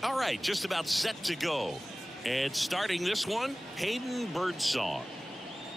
All right, just about set to go. And starting this one, Hayden Birdsong.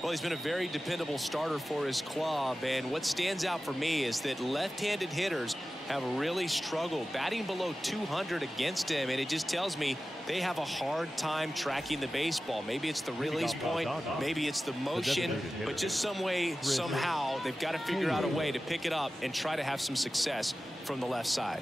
Well, he's been a very dependable starter for his club, and what stands out for me is that left-handed hitters have really struggled batting below 200 against him, and it just tells me they have a hard time tracking the baseball. Maybe it's the release point, maybe it's the motion, but just some way, somehow, they've got to figure out a way to pick it up and try to have some success from the left side.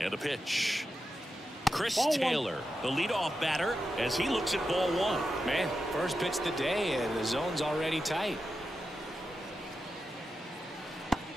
And a pitch. Chris Taylor, the leadoff batter, as he looks at ball one. Man, first pitch of the day, and the zone's already tight.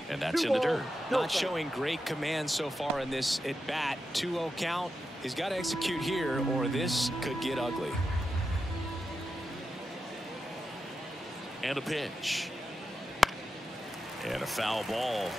And that's in the dirt. Not showing great command so far in this at bat. 2-0 count. He's got to execute here, or this could get ugly. And a pitch. And a foul ball.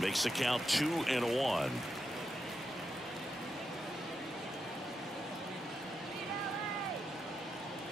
Makes the count two and one.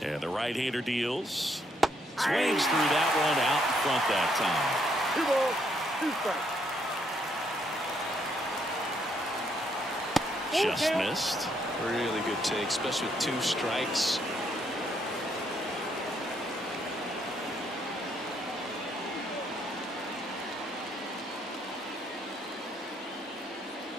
And the right-hander deals. Swings through that one out in front that time. Two balls, two strikes. Just missed. Really good take, especially with two strikes.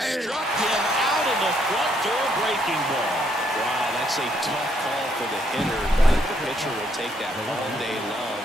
Struck him out in the front door breaking ball. Wow, that's a tough call for the hitter, but the pitcher will take that all day long.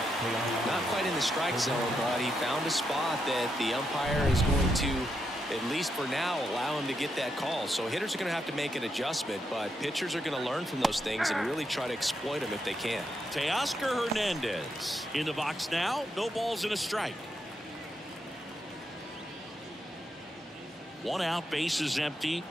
Not quite in the strike zone, but he found a spot that the umpire is going to, at least for now, allow him to get that call. So hitters are going to have to make an adjustment, but pitchers are going to learn from those things and really try to exploit them if they can. Teoscar Hernandez in the box now. No balls and a strike. One out, base is empty.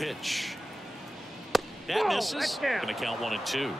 Pitch. That Whoa, misses. Going to count one and two.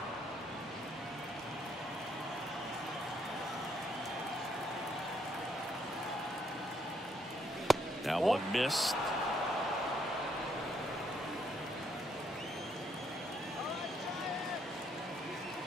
Now one missed.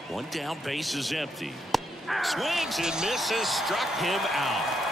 One down, base is empty. Ah. Swings and misses, struck him out.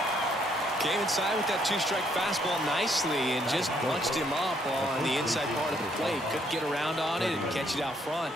Came inside with that two-strike fastball nicely and just bunched him up on the inside part of the plate. Couldn't get around on it and catch it out front.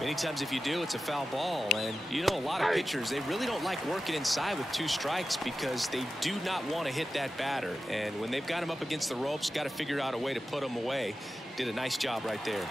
Many times if you do, it's a foul ball. And you know a lot of pitchers, they really don't like working inside with two strikes because they do not want to hit that batter. And when they've got him up against the ropes, got to figure out a way to put him away. Did a nice job right there.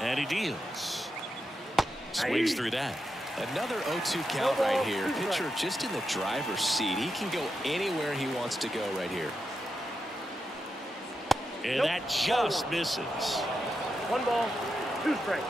And he deals. Swings through that. Another 0-2 count right here. Pitcher just in the driver's seat. He can go anywhere he wants to go right here. And that just misses. One ball, two strikes.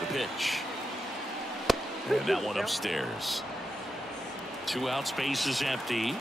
The pitch. And that one upstairs. Two out space is empty.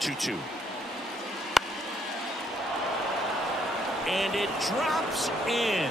2-2. And it drops in.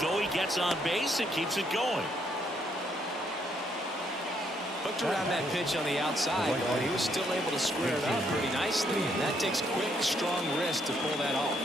Joey gets on base and keeps it going. Hooked around that pitch on the outside, but he was still able to square it up pretty nicely. And that takes quick, strong wrist to pull that off.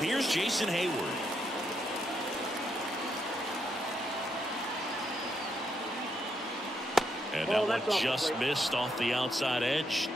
Here's Jason Heyward. And Well, that that's one off the just missed off the outside edge.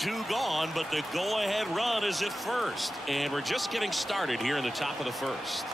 Two gone, but the go-ahead run is at first. And we're just getting started here in the top of the first.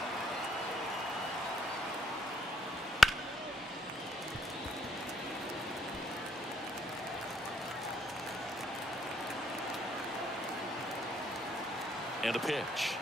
And a pitch.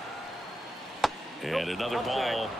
And another ball.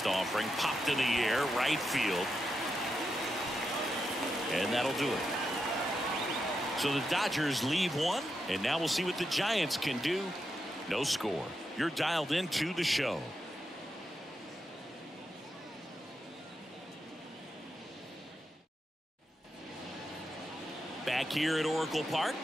Next offering popped in the air right field. And that'll do it. So the Dodgers leave one and now we'll see what the Giants can do. No score. You're dialed into the show. Back here at Oracle Park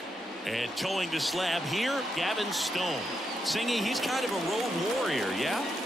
and towing the slab here Gavin Stone. Singy he's kind of a road warrior yeah.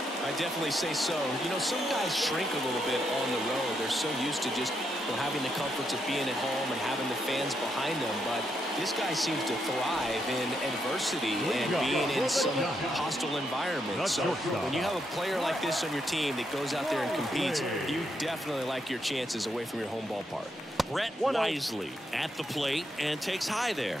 I definitely say so. You know, some guys shrink a little bit on the road. They're so used to just you know, having the comforts of being at home and having the fans behind them. But this guy seems to thrive in adversity and being in some hostile environment. So when you have a player like this on your team that goes out there and competes, you definitely like your chances away from your home ballpark. Brett Wisely at the plate and takes high there.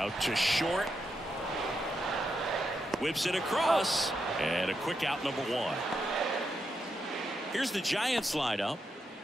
Out to short. Whips it across. And a quick out number one. Here's the Giants lineup.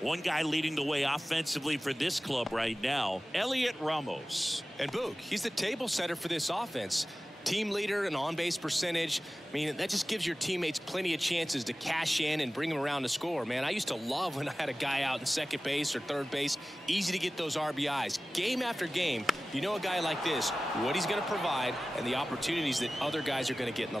One guy leading the way offensively for this club right now, Heliot Ramos. And Boog, he's the table setter for this offense. Team leader and on-base percentage. I mean, that just gives your teammates plenty of chances to cash in and bring them around to score. Man, I used to love when I had a guy out in second base or third base. Easy to get those RBIs. Game after game, you know a guy like this, what he's going to provide and the opportunities that other guys are going to get in the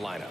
lineup.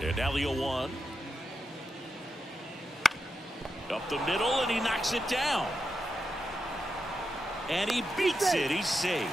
And now the 0-1. Up the middle, and he knocks it down. And he beats it. He's safe.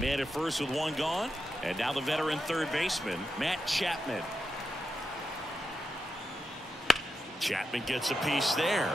Man at first with one gone. And now the veteran third baseman, Matt Chapman. Chapman gets a piece there.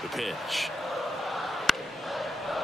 The pitch.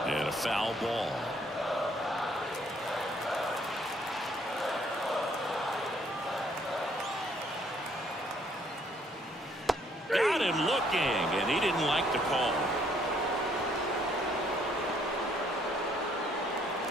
And a foul ball. Looking, and he didn't like the call.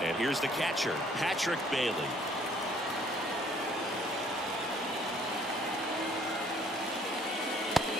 And here's the catcher, Patrick Bailey.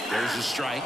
There's a strike.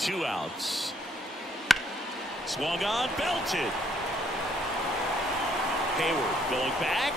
Two outs. Swung on, belted. Heyward going back.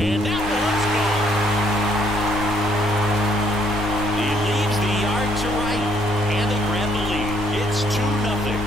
And that one's gone. He leaves the yard to right. And they grab the lead. It's 2 nothing.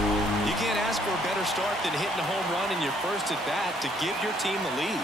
You can't ask for a better start than hitting a home run in your first at bat to give your team the lead.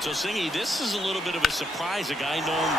So, Singy, this is a little bit of a surprise. A guy known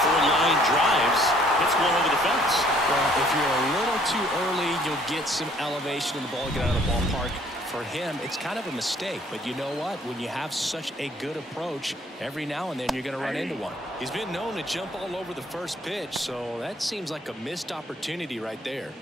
for line drives hits one over the fence. Well, if you're a little too early, you'll get some elevation in the ball, get out of the ballpark. For him, it's kind of a mistake. But you know what? When you have such a good approach, every now and then you're going to run into one. He's been known to jump all over the first pitch, so that seems like a missed opportunity right there.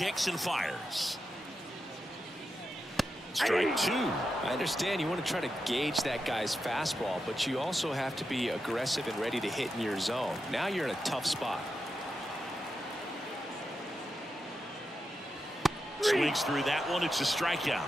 Kicks and fires. Strike two. I understand you want to try to gauge that guy's fastball, but you also have to be aggressive and ready to hit in your zone. Now you're in a tough spot. Swings through that one. It's a strikeout.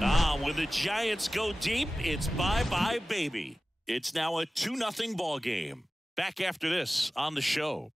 Ah, when the Giants go deep, it's bye-bye, baby. It's now a 2-0 ball game. Back after this on the show.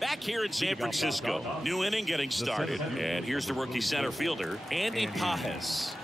Back here in San Francisco, new inning getting started. And here's the rookie center fielder, Andy Pages.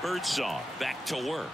Birdsong back to work.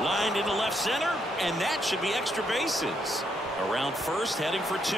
Lined into left center, and that should be extra bases. Around first, heading for two.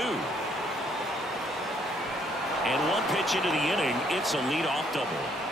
And one pitch into the inning, it's a leadoff double.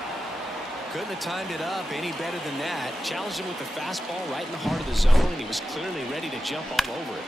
Couldn't have timed it up any better than that. Challenged him with the fastball right in the heart of the zone, and he was clearly ready to jump all over it.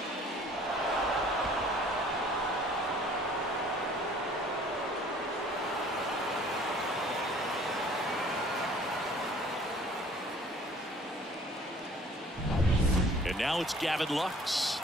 And now it's Gavin Lux.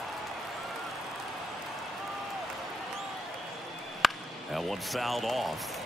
That one fouled off.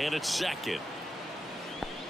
Man at second.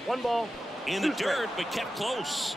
One ball. In the dirt, but kept close.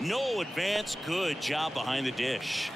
No advance. Good job behind the dish.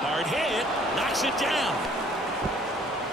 Hard hit. Knocks it down.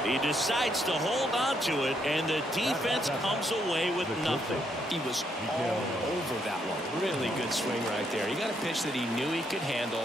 He decides to hold on to it, and the defense comes away with nothing. He was all over that one. Really good swing right there. He got a pitch that he knew he could handle,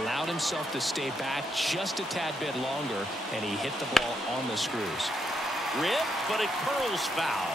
allowed himself to stay back just a tad bit longer, and he hit the ball on the screws. Ripped, but it curls foul.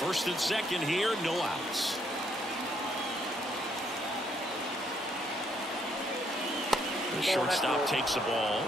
First and second here, no outs. The shortstop takes the ball.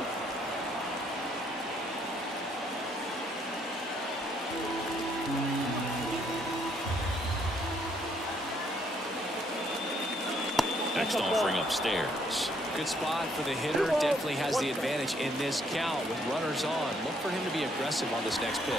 Next offering upstairs. Good spot for the hitter. Definitely has the advantage in this count with runners on. Look for him to be aggressive on this next pitch.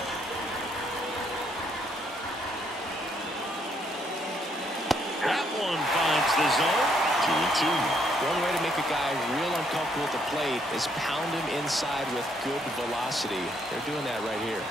That one finds the zone. One way to make a guy real uncomfortable at the plate is pound him inside with good velocity. They're doing that right here.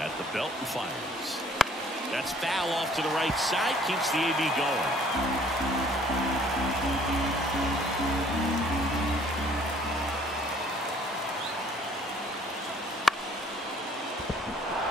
At the belt and fires. That's foul off to the right side. Keeps the AB going.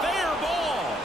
Fair ball.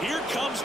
Here comes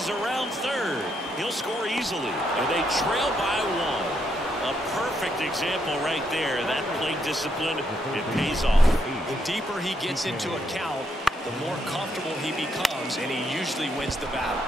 Pages around third. He'll score easily. And they trail by one. A perfect example right there. That plate discipline, it pays off. The deeper he gets into a count, the more comfortable he becomes, and he usually wins the battle.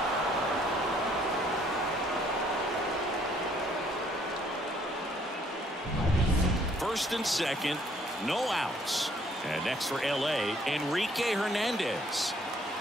First and second, no outs. And next for L.A., Enrique Hernandez.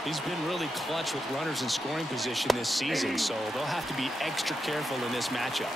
He's been really clutch with runners in scoring position this season, so they'll have to be extra careful in this matchup.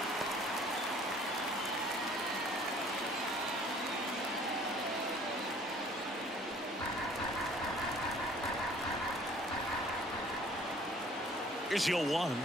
Here's your one.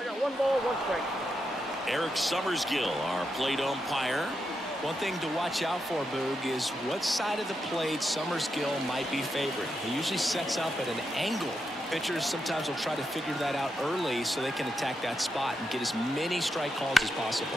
I got one ball, one strike. Eric Summersgill, our plate umpire. One thing to watch out for, Boog, is what side of the plate Summersgill might be favoring. He usually sets up at an angle. Pitchers sometimes will try to figure that out early so they can attack that spot and get as many strike calls as possible.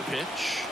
The pitch.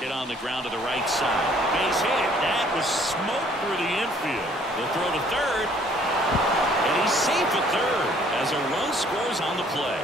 Hit on the ground to the right side. Base hit. That was smoke through the infield. They'll throw to third. And he's safe at third as a run scores on the play.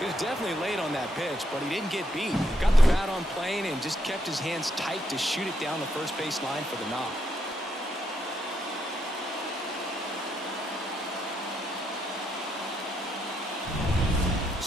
He was definitely late on that pitch, but he didn't get beat. Got the bat on plane and just kept his hands tight to shoot it down the first base line for the knock.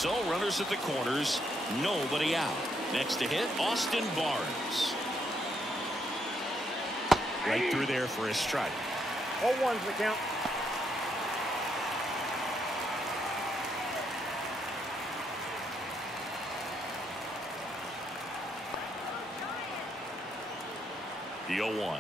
So runners at the corners, nobody out. Next to hit, Austin Barnes. Right through there for a strike. All ones the count. The 0-1.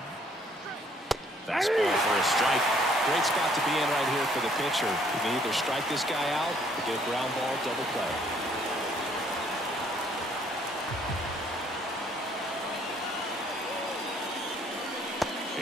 Fastball for a strike. Great spot to be in right here for the pitcher. You can either strike this guy out or get a ground ball double play.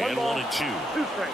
And ball. one and two. Two strikes.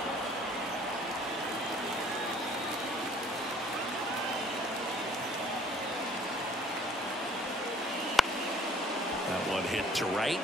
That one hit to right.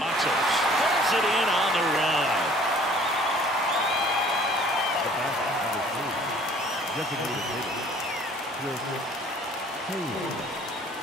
Matos pulls it in on the run.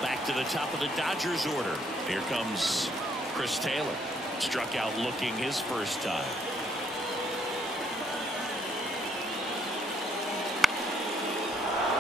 Back to the top of the Dodgers order. Here comes Chris Taylor. Struck out looking his first time.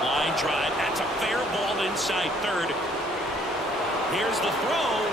Line drive. That's a fair ball inside third. Here's the throw.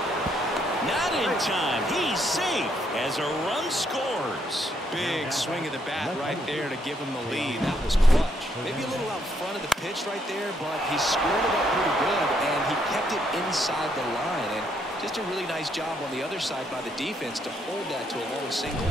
Not in time. He's safe as a run scores. Big swing of the bat right there to give him the lead. That was clutch. Maybe a little out front of the pitch right there, but he squared it up pretty good, and he kept it inside the line. And just a really nice job on the other side by the defense to hold that to a long single.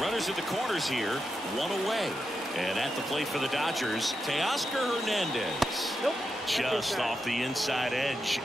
Runners at the corners here, one away. And at the plate for the Dodgers, Teoscar Hernandez. Nope. Just off the inside edge.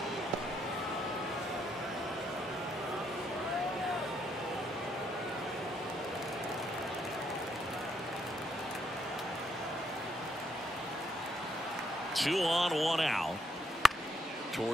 Two on, one out.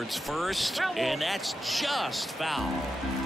Towards first, and that's just foul.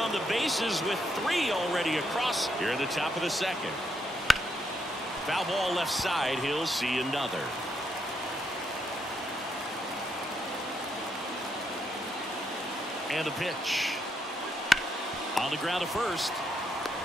On the bases with three already across here at the top of the second. Foul ball left side. He'll see another. And a pitch. On the ground to first.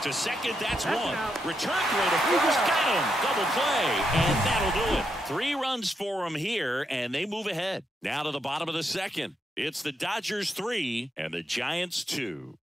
To second, that's That's one. out. Return throw to first. Got him. Double play. And that'll do it. Three runs for him here, and they move ahead. Now to the bottom of the second. It's the Dodgers three and the Giants two.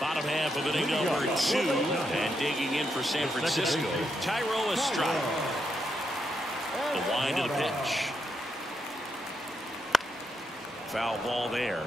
Bottom half of inning number two. And digging in for San Francisco, Thairo Estrada. The wind of the pitch. Foul ball there.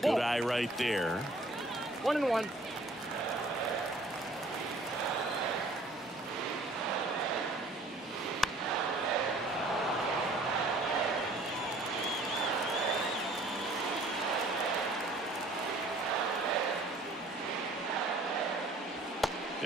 Good eye right there. One and one.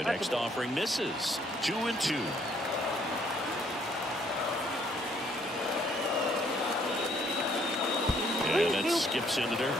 The next offering misses. Two and two. And that skips into dirt.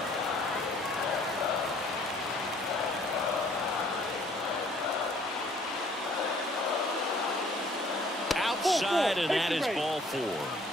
Outside, and that is ball four.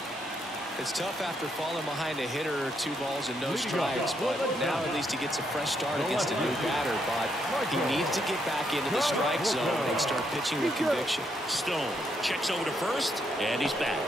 It's tough after falling behind a hitter, two balls and no strikes, but now at least he gets a fresh start against a new batter. But he needs to get back into the strike zone and start pitching with conviction. Stone checks over to first, and he's back.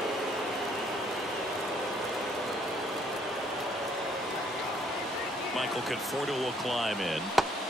Michael Conforto will climb in.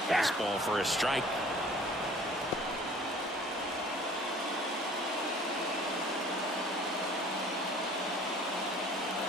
Fastball for a strike.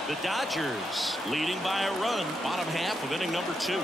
The Dodgers leading by a run, bottom half of inning number two.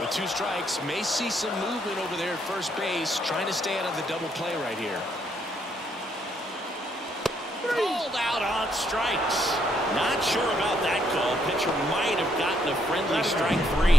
With two strikes, may see some movement over there at first base, trying to stay out of the double play right here. Pulled out on out strikes. Not sure about that call. Pitcher might have gotten a friendly strike three.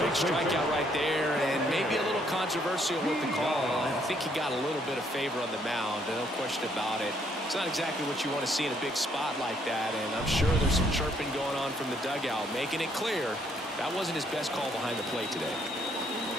Big strikeout right there, and maybe a little controversial with the call. I think he got a little bit of favor on the mound, no question about it. It's not exactly what you want to see in a big spot like that, and I'm sure there's some chirping going on from the dugout, making it clear that wasn't his best call behind the plate today.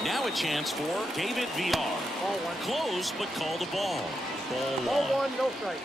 Now a chance for David Villar. Ball one. Close, but call the ball. Ball Ball one. one, no strike.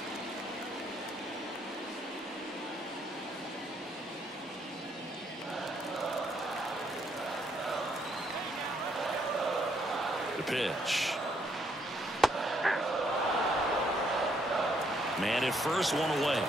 The pitch. Man at first, one away.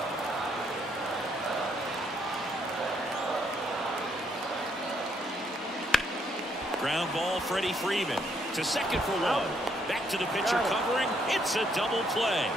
Ground ball, Freddie Freeman to second for one. Oh. Back to the pitcher oh. covering. It's a double play.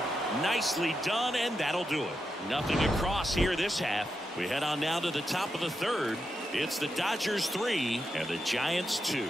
Nicely done, and that'll do it. Nothing across here this half. We head on now to the top of the third. It's the Dodgers three and the Giants two.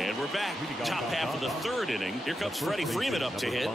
And we're back. Top half of the third inning. Here comes Freddie Freeman up to hit.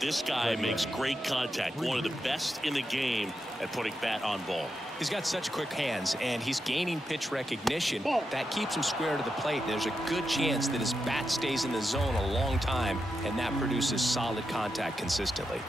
This guy makes great contact. One of the best in the game at putting bat on ball. He's got such quick hands, and he's gaining pitch recognition. That keeps him square to the plate. There's a good chance that his bat stays in the zone a long time, and that produces solid contact consistently.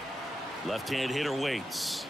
Left-hand hitter waits.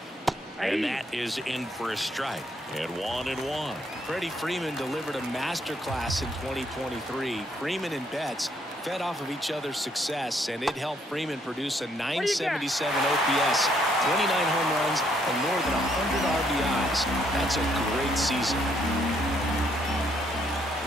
And that is in for a strike. And one and one. Freddie Freeman delivered a masterclass in 2023. Freeman and Betts fed off of each other's success, and it helped Freeman produce a 977 OPS, 29 home runs, and more than 100 RBIs. That's a great season.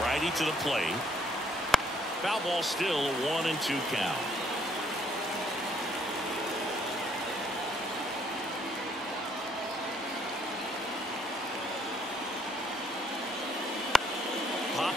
Righty to the plate. Foul ball still a one and two count.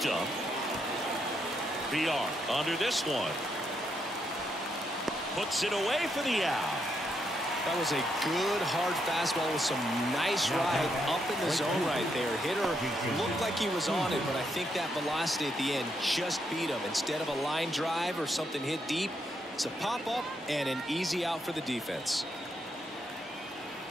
Popped up. VR under this one. Puts it away for the out. That was a good hard fastball with some nice ride up in the zone right there. Hitter looked like he was on it, but I think that velocity at the end just beat him. Instead of a line drive or something hit deep, it's a pop up and an easy out for the defense.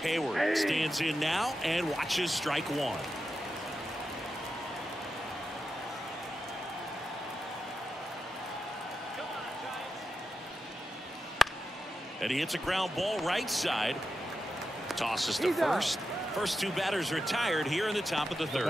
Heyward stands in now and watches strike one. And he hits a ground ball right side. Tosses to He's out. first. First two batters retired here in the top of the third.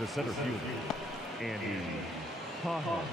The center fielder, Andy Pages.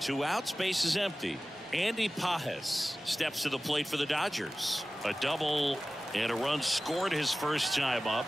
Two outs, base is empty. Andy Pages steps to the plate for the Dodgers. A double and a run scored his first time up.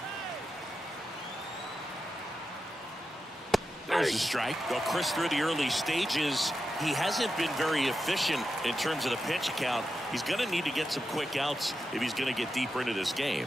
There's a strike. Well, Chris, through the early stages, he hasn't been very efficient in terms of the pitch count. He's going to need to get some quick outs if he's going to get deeper into this game.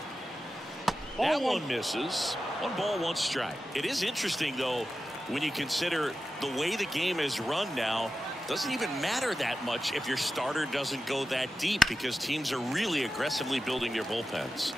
Ball that one. one misses. One ball, one strike. It is interesting, though, when you consider the way the game is run now. Doesn't even matter that much if your starter doesn't go that deep because teams are really aggressively building their bullpens.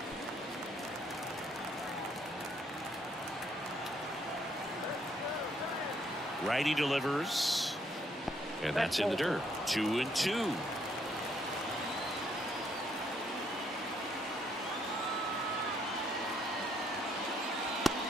Righty delivers. And that's in the dirt. Two and two.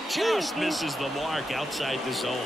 Just misses the mark outside the zone.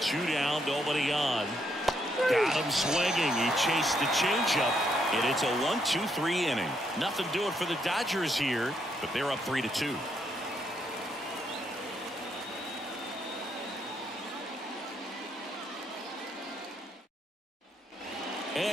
Two down, nobody on. Got him swinging. He chased the changeup, and it's a one-two-three inning. Nothing doing for the Dodgers here, but they're up 3 to 2.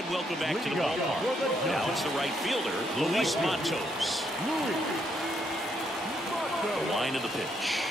Welcome back to the ballpark. Now it's the right fielder, Luis Matos. The line of the pitch.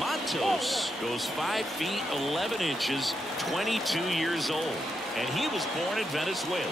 Matos goes 5 feet 11 inches, 22 years old. And he was born in Venezuela.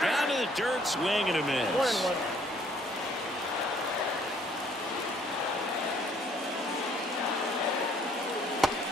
Down to the dirt, swing and a One miss. one.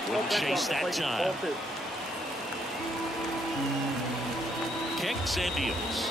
Wouldn't chase that off the plate. time. Strikes and deals.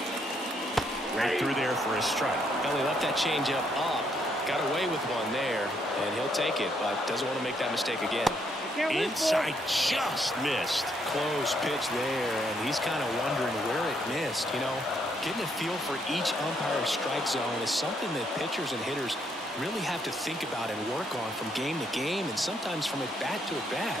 Right through there for a strike. Well, he left that changeup up. Ah, got away with one there, and he'll take it, but doesn't want to make that mistake again. You can't lose, Inside just missed. Close pitch there, and he's kind of wondering where it missed. You know, getting a feel for each umpire's strike zone is something that pitchers and hitters really have to think about and work on from game to game, and sometimes from at bat to at bat.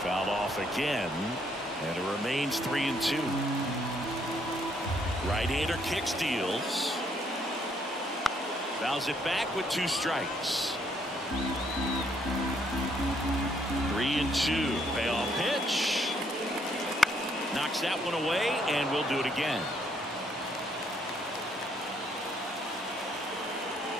Fouled off again, and it remains three and two. Right-hander kicks deals. Fouls it back with two strikes. Three and two. Payoff pitch. Knocks that one away, and we'll do it again.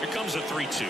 Here comes a 3-2.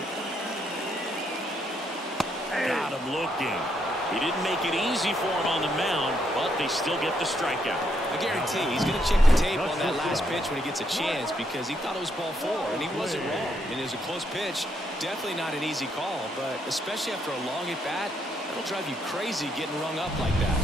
Got him looking. He didn't make it easy for him on the mound, but they still get the strikeout. I guarantee he's going to check the tape on that last pitch when he gets a chance because he thought it was ball four, and he wasn't wrong. And it was a close pitch. Definitely not an easy call, but especially after a long at bat, that'll drive you crazy getting rung up like that.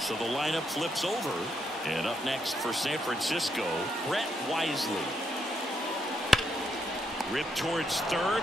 So the lineup flips over. And up next for San Francisco, Brett Wisely. Rip towards third.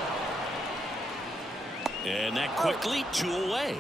And that quickly two away.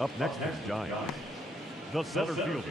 Up next is Giants. The center fielder.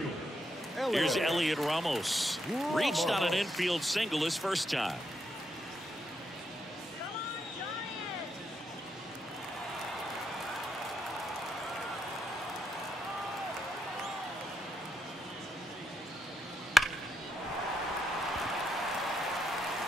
Here's Heliot Ramos. Reached on an infield single his first time.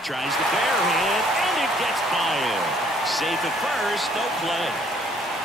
Tries the barehand, and it gets by him. Safe at first, no play.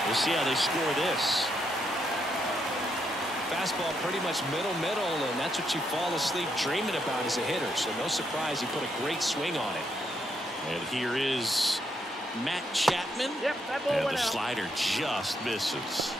We'll see how they score this. Fastball pretty much middle middle, and that's what you fall asleep dreaming about as a hitter. So no surprise he put a great swing on it. And here is Matt Chapman. Yep, that ball And went the out. slider just misses.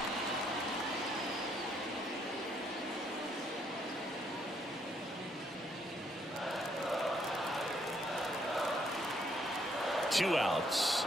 Two outs.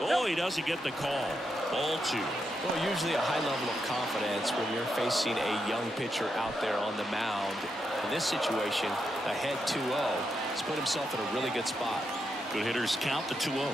Oh, he doesn't get the call. Ball two. Well, usually a high level of confidence when you're facing a young pitcher out there on the mound. In this situation, ahead 2-0, he's put himself in a really good spot. Good hitters count the 2-0.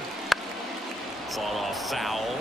Fought off foul.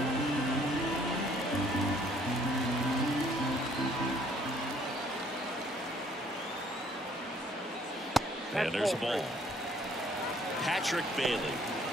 And there's a ball. Patrick Bailey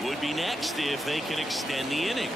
would be next if they can extend the inning.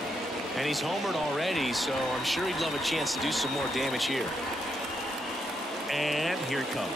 And he's homered already, so I'm sure he'd love a chance to do some more damage here. And here it comes.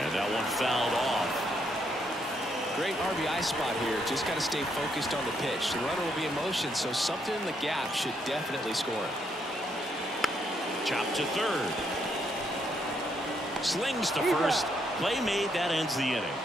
And that one fouled off. Great RBI spot here. Just got to stay focused on the pitch. The runner will be in motion, so something in the gap should definitely score him. Chop to third. Slings to first. Play made. That ends the inning.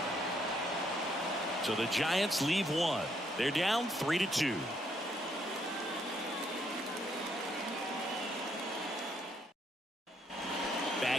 So the Giants leave one. They're down three to two.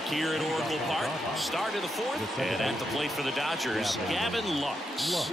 Here at Oracle Park. Start of the fourth. And at the plate for the Dodgers, Gavin Lux.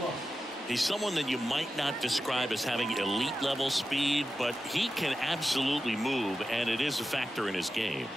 He's someone that you might not describe as having elite level speed, but he can absolutely move, and it is a factor in his game.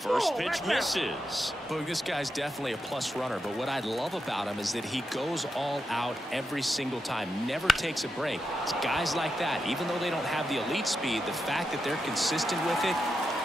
First oh, pitch misses. Boog, this guy's definitely a plus runner, but what I love about him is that he goes all out every single time, never takes a break. It's guys like that, even though they don't have the elite speed, the fact that they're consistent with it,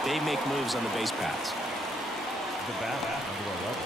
they make moves on the base paths. The bat, number 11.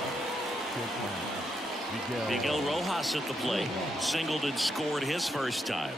Short Miguel Rojas at the plate. Singled and scored his first time.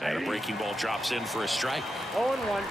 And a breaking ball drops in for a strike. 0 and 1.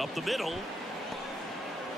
Up the middle.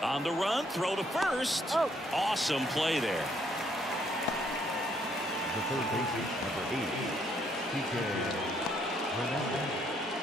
On the run, throw to first. Oh. Awesome play there. The third baseman, number 8. TK Hernandez.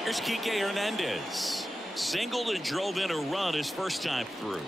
Here's Kike Hernandez. Singled and drove in a run his first time through.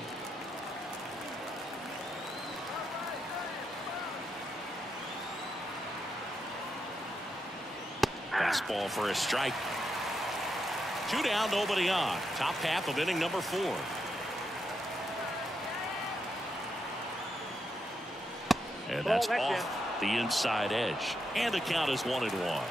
Fastball for a strike. Two down, nobody on. Top half of inning number four. And that's Ball, that's off the inside edge. And the count is one and one.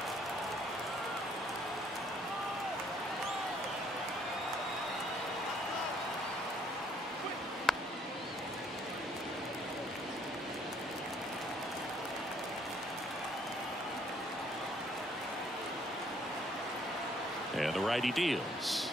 And the righty deals.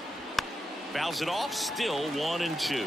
Fouls it off, still one and two.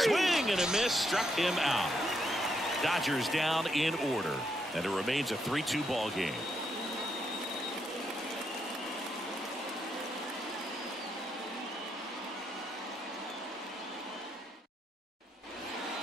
Swing and a miss struck him out. Dodgers down in order. And it remains a 3-2 ball game.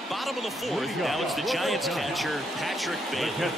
Bottom of the fourth. Now it's the Giants catcher, Patrick The catcher, Patrick Bailey.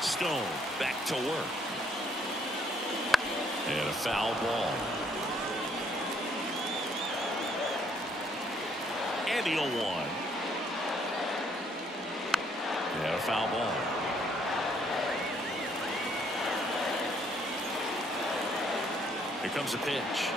Stone back to work. And a foul ball. And the 0-1. And a foul ball. Here comes a pitch.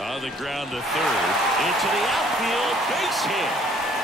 On the ground to third. Into the outfield. Base hit.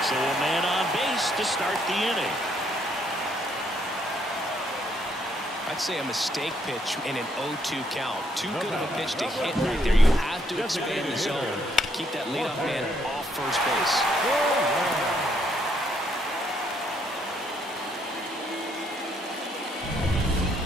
So a man on base to start the inning. I'd say a mistake pitch in an 0-2 count. Too good of a pitch to hit right there. You have to expand the zone. Keep that leadoff man off first base.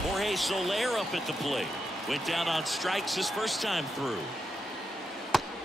Jorge Soler up at the plate. Went down on strikes his first time through.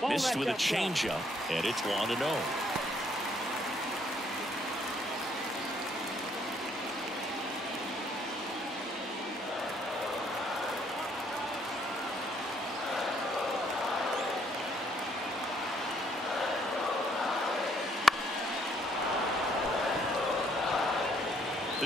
Ball Missed with a changeup, and it's 1 to 0.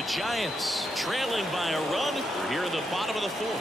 The Giants trailing by a run. We're here in the bottom of the fourth.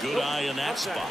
Good eye in that spot.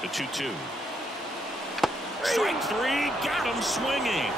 The 2-2. Strike three, got him swinging.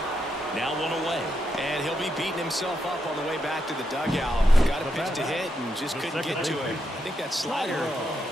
Now one away. And he'll be beating himself up on the way back to the dugout. Got a pitch to hit and just The couldn't get to it. I think that slider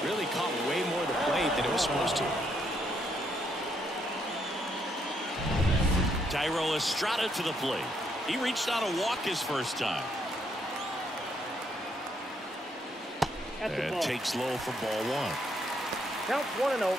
really caught way more of the plate than it was supposed to. Thairo Estrada to the plate. He reached out a walk his first time. At And takes low for ball one. Counts one oh.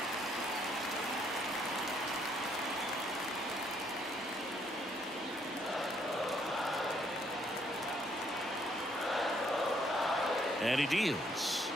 And. And he deals.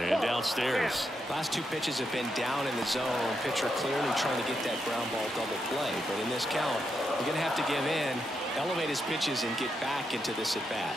And downstairs. Last two pitches have been down in the zone. Pitcher clearly trying to get that ground ball double play. But in this count, you're going to have to give in, elevate his pitches, and get back into this at bat.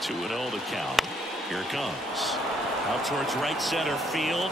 2 and 0 to count. Here it comes. Out towards right center field.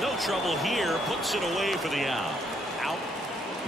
No trouble here. Puts it away for the out. Out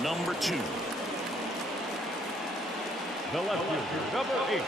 number two. The left fielder, number eight,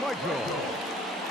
Michael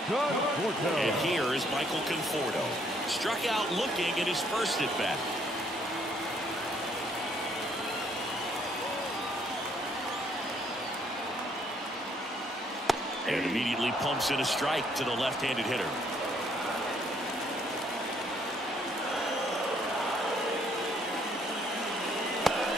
Conforto. And here is Michael Conforto. Struck out looking at his first at bat. And immediately pumps in a strike to the left-handed hitter.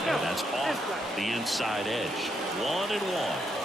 And that's off the inside edge. One and one.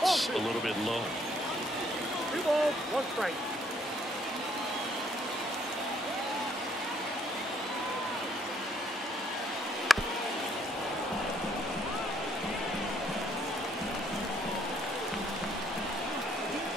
That's a little bit low. Two balls, one strike.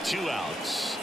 Two outs.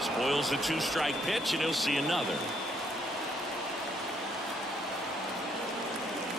Spoils the two-strike pitch, and he'll see another.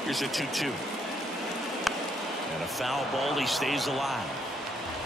Here's a 2-2. And And a foul ball, he stays alive.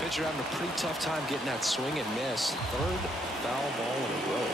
Pitcher having a pretty tough time getting that swing and miss. Third foul ball in a row.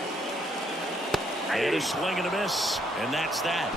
And a swing and a miss. And that's that.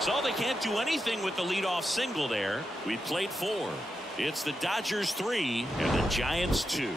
So they can't do anything with the leadoff single there. We played four. It's the Dodgers three and the Giants two.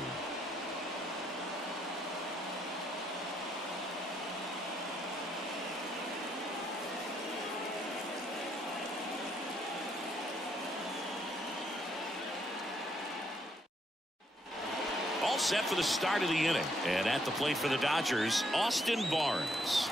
All set for the start of the inning. And at the plate for the Dodgers, Austin Barnes.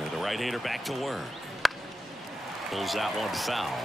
And the right-hander back to work. Pulls that one foul.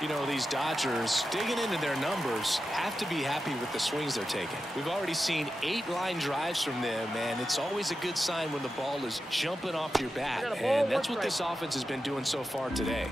You know, these Dodgers digging into their numbers have to be happy with the swings they're taking. We've already seen eight line drives from them, and it's always a good sign when the ball is jumping off your bat. got a ball, And that's what this offense has been doing so far today.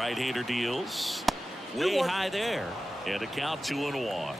Right-hander deals. Way high there. And a count two and one.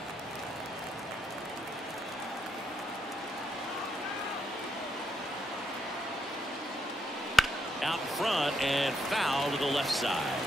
Out in front and foul to the left side.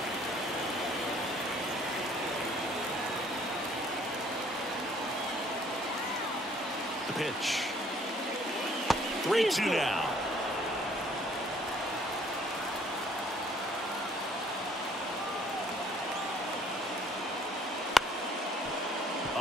The pitch. 3-2 now.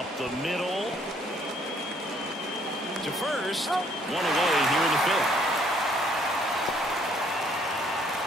Up the middle. To first. One away here in the fifth.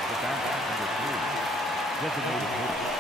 The bat, number three. Designated hitter.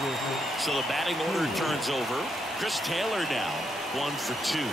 Wilson So the batting order turns over. Chris Taylor now one for two.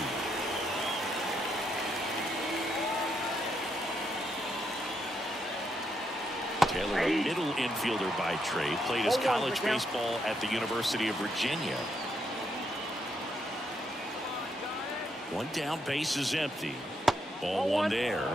Taylor, a middle infielder by trade, played his college baseball at the University of Virginia. One down, base is empty. Ball Ball one one. there.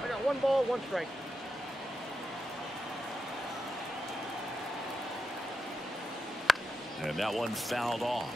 I got one ball, one strike. And that one fouled off.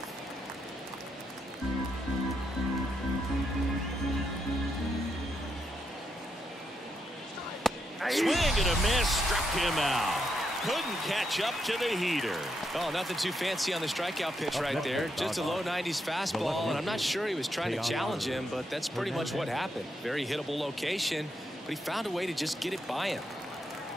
Swing and a miss struck him out. Couldn't catch up to the heater. Oh, nothing too fancy on the strikeout pitch Up right there. Just a low 90s fastball, and I'm not sure he was trying to challenge him, but that's pretty much what happened. Very hittable location, but he found a way to just get it by him.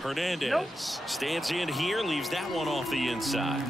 Hernandez Nope. stands in here, leaves that one off the inside.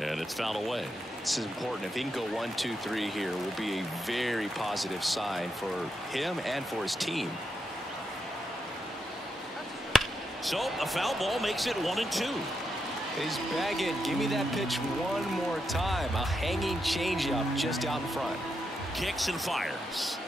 And it's fouled away. This is important. If he can go one, two, three here, will be a very positive sign for him and for his team. So a foul ball makes it one and two. He's bagging. Give me that pitch one more time. A hanging changeup just out in front. Kicks and fires.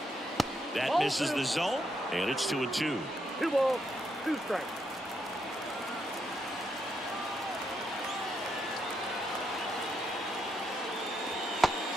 That Ball misses two. the zone, and it's two and two. Two balls, two strikes.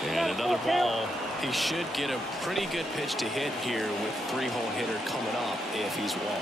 And another ball. He should get a pretty good pitch to hit here with three-hole hitter coming up if he's wrong.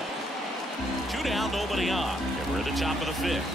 Two down, nobody on. And we're at the top of the fifth.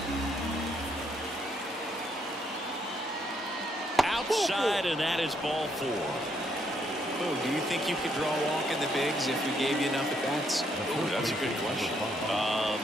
Outside, and that is ball four. Boo, do you think you could draw a walk in the bigs if we gave you enough at bats? The that's a good question. Um,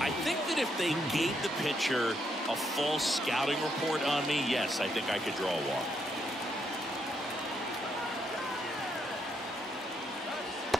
I think that if they gave the pitcher a full scouting report on me, yes, I think I could draw a walk.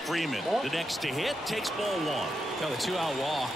Freeman, the next to hit, takes ball one. No, the two-out walk.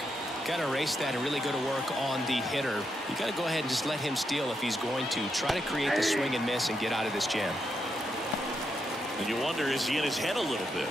Got to erase that and really go to work on the hitter. You got to go ahead and just let him steal if he's going to. Try to create the swing and miss and get out of this jam. And you wonder, is he in his head a little bit?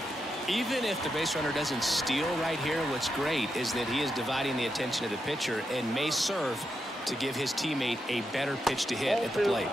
Even if the base runner doesn't steal right here, what's great is that he is dividing the attention of the pitcher and may serve to give his teammate a better pitch to hit at the plate.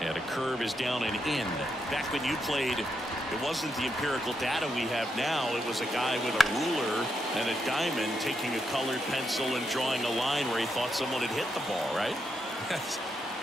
And a curve is down and in. Back when you played, it wasn't the empirical data we have now. It was a guy with a ruler and a diamond taking a colored pencil and drawing a line where he thought someone had hit the ball, right?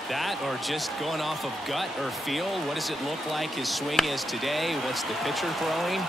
That or just going off of gut or feel. What does it look like his swing is today? What's the pitcher throwing?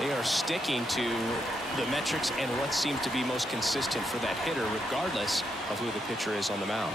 They are sticking to the metrics and what seems to be most consistent for that hitter, regardless of who the pitcher is on the mound.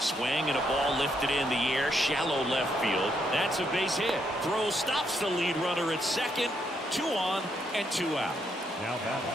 Swing and a ball lifted in the air, shallow left field. That's a base hit. Throw stops the lead runner at second. Two on and two out. Now batting.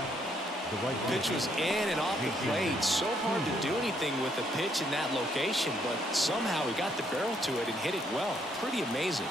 The right Pitch was in and off the plate. So hard to do anything with a pitch in that location, but somehow he got the barrel to it and hit it well. Pretty amazing.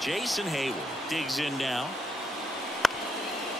Jason Heyward digs in now.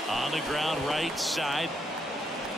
On the ground right side.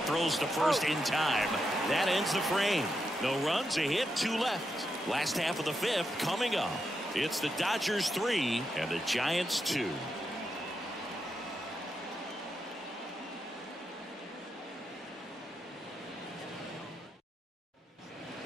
Throws to first oh. in time. That ends the frame. No runs, a hit, two left. Last half of the fifth coming up. It's the Dodgers three and the Giants two.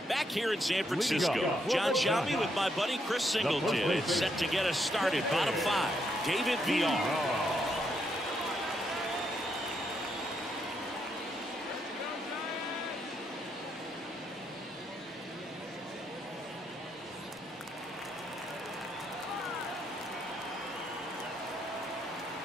Back here in San Francisco, Jon Sciambi with my buddy Chris Singleton. It's set to get us started. Bottom five, David Villar.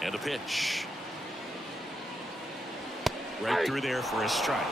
And the pitch. Right through there for a strike.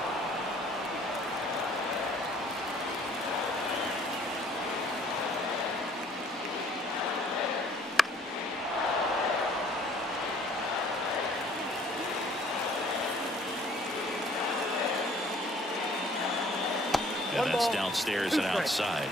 And that's downstairs and outside.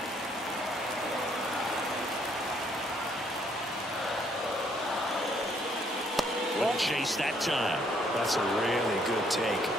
Chase that time. That's a really good take.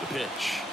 The pitch.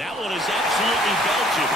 That one is absolutely belted.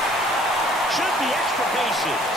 Should be extra bases.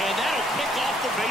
And that'll kick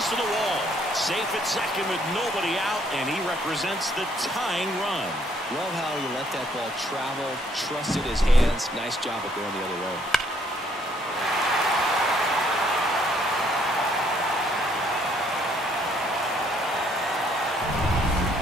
off the the wall. Safe at second with nobody out, and he represents the tying run. Love how he let that ball travel, trusted his hands. Nice job of going the other way.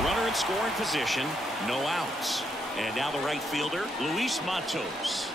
Runner in scoring position, no outs. And now the right fielder, Luis Matos.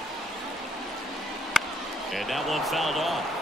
And that one fouled off.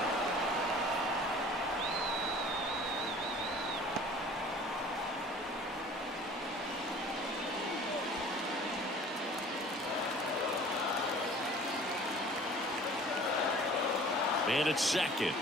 Man it's second.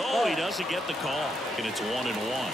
Oh, he doesn't get the call. And it's one and one.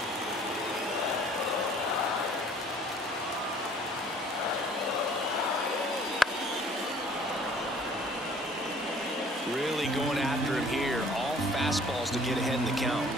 Really going after him here. All fastballs to get ahead in the count.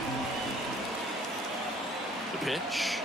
The pitch.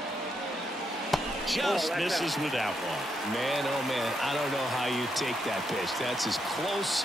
Just Oh, misses with that one. Man, oh man, I don't know how you take that pitch. That's as close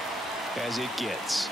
as it gets.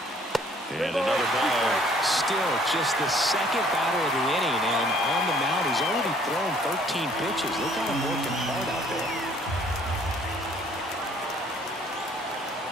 And another ball. Still just the second batter of the inning, and on the mound, he's already thrown 13 pitches. Look at him working hard out there.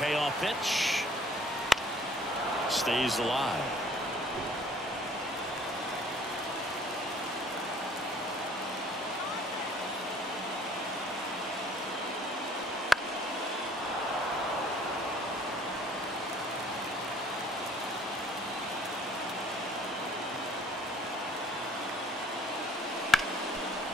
Payoff pitch. Stays alive.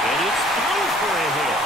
And it's through for a hit.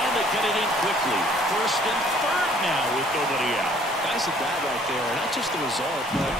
And they get it in quickly. First and third now with nobody out. Nice at bat right there. Not just the result, but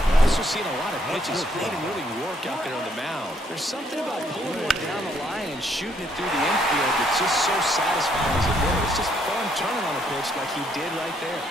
also seeing a lot of pitches. Made him really work out there on the mound. There's something about pulling one down the line and shooting it through the infield that's just so satisfying as a hitter. It's just fun turning on a pitch like he did right there.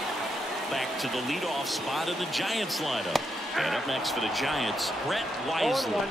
Back to the leadoff spot in the Giants lineup. And up next for the Giants, Brett Wisely. and one.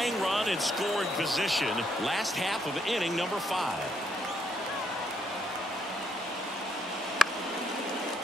tying run in scoring position. Last half of inning number five.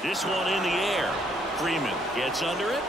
This one in the air. Freeman gets under it.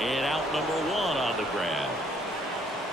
And out number one on the grab.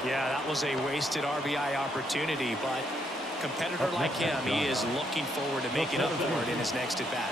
Yeah, that was a wasted RBI opportunity, but competitor like him, he is looking forward to making up for it in his next at bat.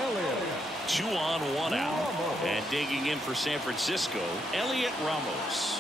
Two on, one out. And digging in for San Francisco, Heliot Ramos.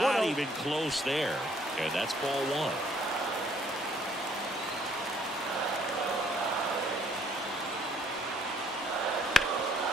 Not even close there. And that's ball one.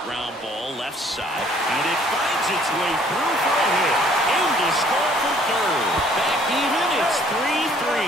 Ground ball left side. And it finds its way through for a hit. In to score for third. Back even. It's 3-3.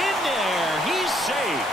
In there. He's safe.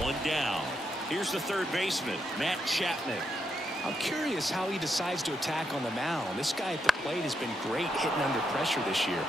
One down. Here's the third baseman, Matt Chapman. I'm curious how he decides to attack on the mound. This guy at the plate has been great hitting under pressure this year.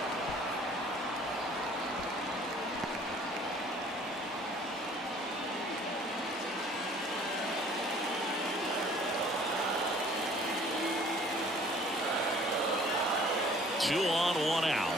Two on, one out.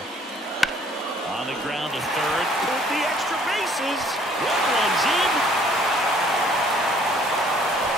On the ground to third. With the extra bases. One runs in.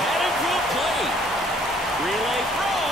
Headed for a plate. Relay throw.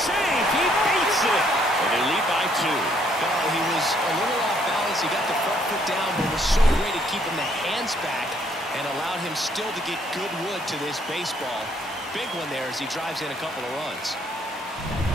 Save. He beats it. And they lead by two. Well, he was a little off balance. He got the front foot down, but was so great at keeping the hands back and allowed him still to get good wood to this baseball. Big one there as he drives in a couple of runs.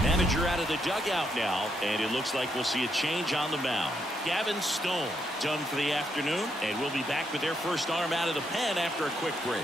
Manager out of the dugout now, and it looks like we'll see a change on the mound. Gavin Stone done for the afternoon, and we'll be back with their first arm out of the pen after a quick break.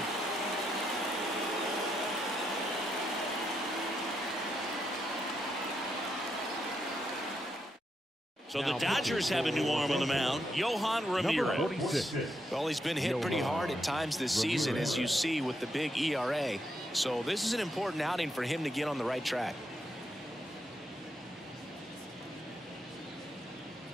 So the Dodgers have a new arm on the mound, Yohan Ramirez. Well, he's been hit pretty hard at times this season, as you see with the big ERA. So this is an important outing for him to get on the right track.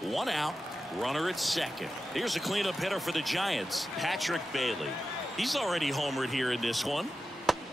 One out, runner at second. Here's a cleanup hitter for the Giants, Patrick Bailey. He's already homered here in this one.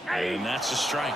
And that's a strike.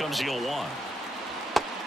Comes the 0 1.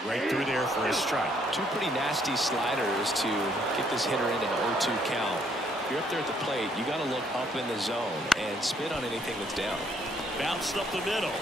Right through there for a strike. Two pretty nasty sliders to get this hitter in an 0-2 count. If you're up there at the plate, you got to look up in the zone and spit on anything that's down. Bounced up the middle.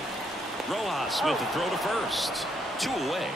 Rojas with the throw to first. Two away.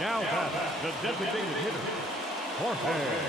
Now the designated hitter, Jorge.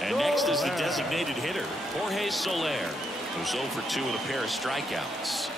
And next is the designated hitter, Jorge Soler, who's 0 for 2 with a pair of strikeouts.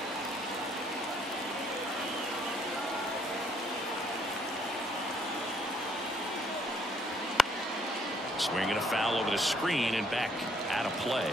Swinging a foul over the screen and back out of play.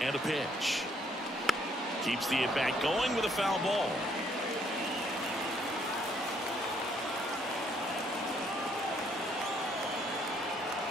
And a pitch. Keeps the at bat going with a foul ball.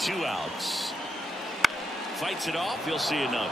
Two outs. Fights it off. You'll see another.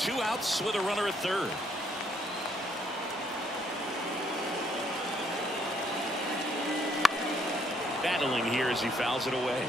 Two outs with a runner at third. Battling here as he fouls it away.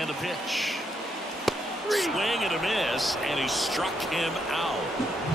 And the pitch. Swing and a miss, and he struck him out.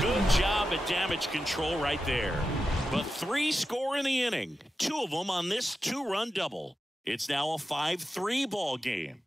Good job at damage control right there. But three score in the inning, two of them on this two-run double. It's now a 5-3 ball game.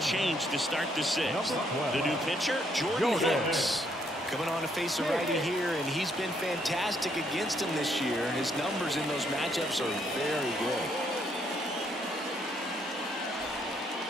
Change to start the sixth. The new pitcher, Jordan Hicks. Coming on to face a righty here, and he's been fantastic against him this year. His numbers in those matchups are very good.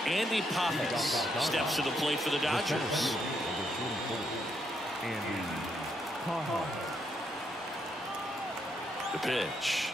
Andy Pages steps to the plate for the Dodgers. The pitch.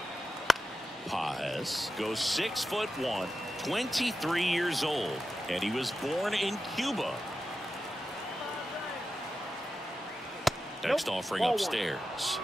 Pages goes six foot one, 23 years old, and he was born in Cuba. Next Nope. offering Ball one. upstairs.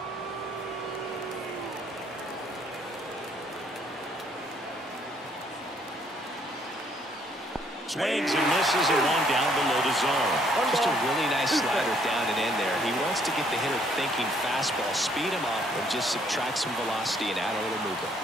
Swings and misses and one down below the zone. Just a really nice slider down and in there. He wants to get the hitter thinking fastball, speed him up, and just subtract some velocity and add a little movement.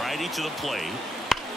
Righty to the plate.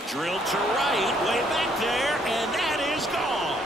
Drilled to right, way back there, and that is gone.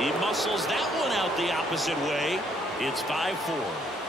He muscles that one out the opposite way. It's 5-4.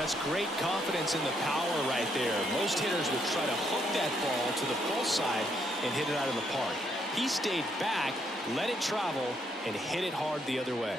That's great confidence in the power right there. Most hitters would try to hook that ball to the full side and hit it out of the park. He stayed back, let it travel, and hit it hard the other way.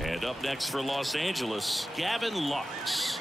And up next for Los Angeles, Gavin Lux.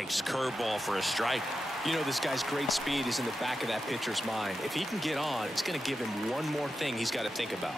Nice curveball for a strike. You know, this guy's great speed is in the back of that pitcher's mind. If he can get on, it's going to give him one more thing he's got to think about.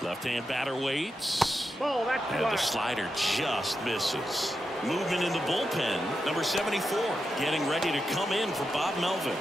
Left-hand batter waits. Ball, that's And the slider just misses. Movement in the bullpen. Number 74 getting ready to come in for Bob Melvin.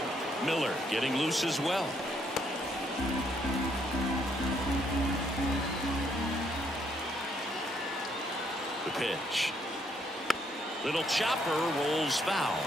Miller getting loose as well. Little chopper rolls foul.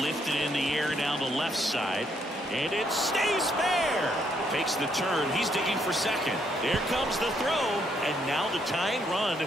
Lifted in the air down the left side. And it stays fair. Takes the turn. He's digging for second. There comes the throw. And now the tying run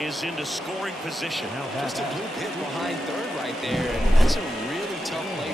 is into scoring position. Just a blue hit behind third right there. And that's a really tough play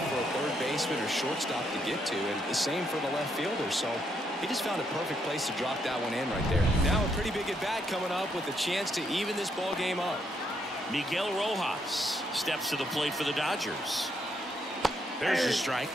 baseman or shortstop to get to. And the same for the left fielder. So he just found a perfect place to drop that one in right there. Now a pretty big at bat coming up with a chance to even this ball game up. Miguel Rojas steps to the plate for the Dodgers. There's a strike.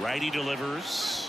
Righty delivers.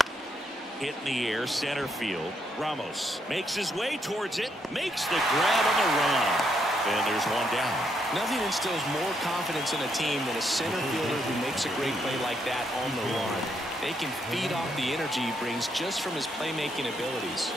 Hit in the air, center field. Ramos makes his way towards it, makes the grab on the run. And there's one down. Nothing instills more confidence in a team than a center fielder who makes a great play like that on the run. They can feed off the energy he brings just from his playmaking abilities.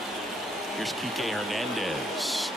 Here's Kike Hernandez.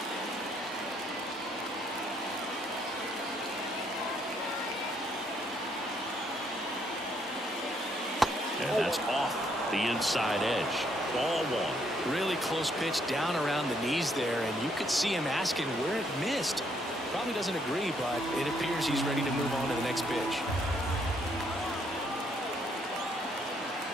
And that's off the inside edge. Ball one. Really close pitch down around the knees there, and you could see him asking where it missed. Probably doesn't agree, but it appears he's ready to move on to the next pitch.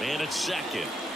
Man at second.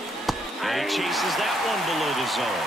And he chases that one below the zone.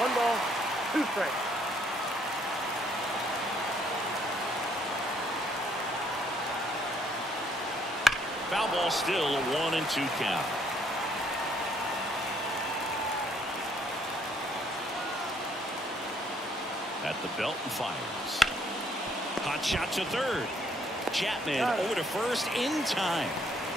One ball, two strikes. Foul ball still a one and two count. At the belt and fires. Hot shot to third. Chapman over to first in time.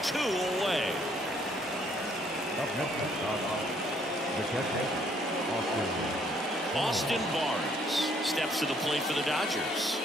Two away. Up next, uh, the catcher, Austin. Austin Barnes steps to the plate for the Dodgers.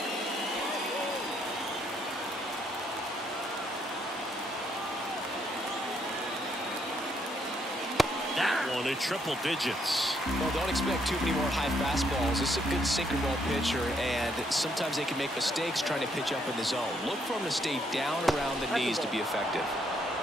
That one at triple digits. Well, don't expect too many more high fastballs. This is a good sinker ball pitcher, and sometimes they can make mistakes trying to pitch up in the zone. Look for him to stay down around the knees to be effective.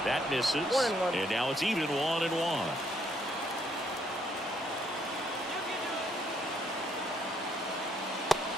That misses. One and one. And now it's even one and one.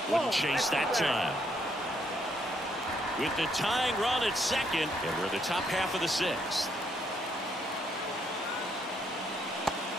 Wouldn't oh, chase that time. With the tying run at second, and we're in the top half of the sixth.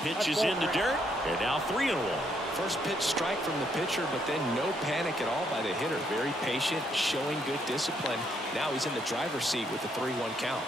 Pitch That's is in the right. dirt, and now three and one. First pitch strike from the pitcher, but then no panic at all by the hitter. Very patient, showing good discipline. Now he's in the driver's seat with the 3-1 count.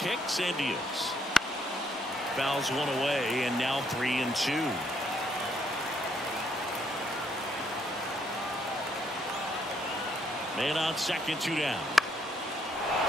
Kicks and deals. Fouls one away, and now three and two. Man on second, two down.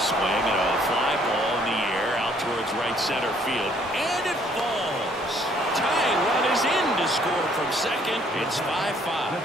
Swing and a fly ball in the air out towards right center field. And it falls. Tying run is in to score from second. It's 5-5.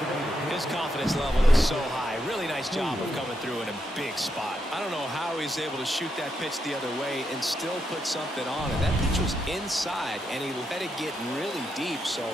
His confidence level is so high. Really nice job of coming through in a big spot. I don't know how he's able to shoot that pitch the other way and still put something on it. That pitch was inside, and he let it get really deep. So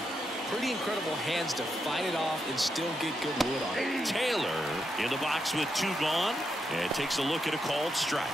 pretty incredible hands to fight it off and still get good wood on it. Taylor in the box with two gone and takes a look at a called strike.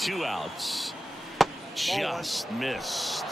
Two outs. Just missed.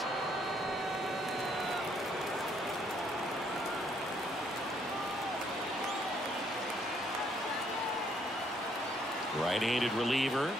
Right-handed reliever.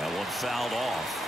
That one fouled off.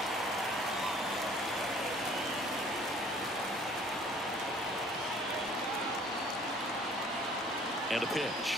And a pitch.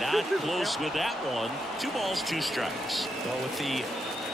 Not close with that one. Two balls, two strikes. Well, with the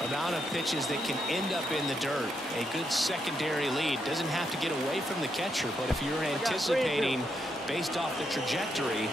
amount of pitches that can end up in the dirt, a good secondary lead doesn't have to get away from the catcher, but if you're anticipating based off the trajectory,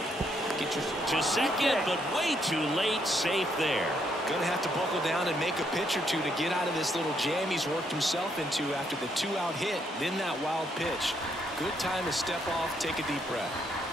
get your To second, but way too late. Safe there. Going to have to buckle down and make a pitch or two to get out of this little jam he's worked himself into after the two-out hit, then that wild pitch. Good time to step off, take a deep breath.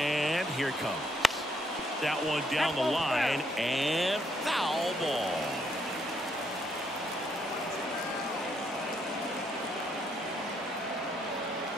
And here it comes. That one down the line and foul ball.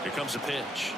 Here comes a pitch.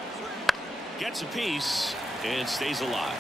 Gets a piece and stays alive.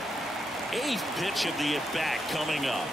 Eighth pitch of the at-bat coming up.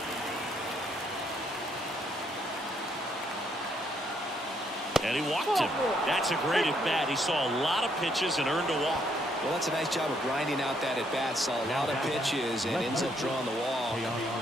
And he walked him. That's a great at-bat. He saw a lot of pitches and earned a walk. Well, that's a nice job of grinding out that at-bat. Saw a lot of pitches and ends up drawing the wall.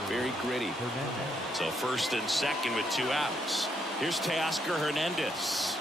Very gritty. So first and second with two outs. Here's Teoscar Hernandez.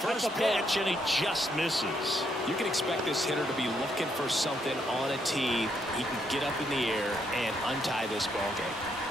First pitch and he just misses. You can expect this hitter to be looking for something on a tee. He can get up in the air and untie this ball game.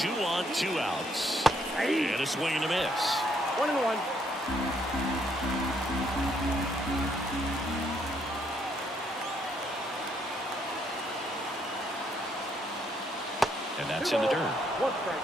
Two on, two outs. And a swing and a miss. One and one. And that's in the dirt. One strike.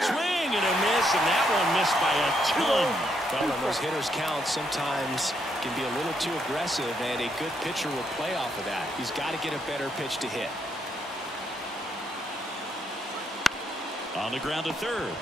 Swing and a miss, and that one missed by a ton. Well, and those hitters count sometimes can be a little too aggressive, and a good pitcher will play off of that. He's got to get a better pitch to hit. On the ground to third.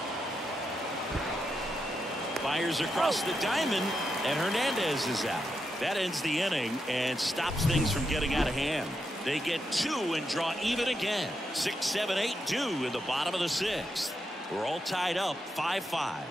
Fires across the diamond, and Hernandez is out. That ends the inning and stops things from getting out of hand. They get two and draw even again. Six, seven, eight, two in the bottom of the sixth. We're all tied up 5-5.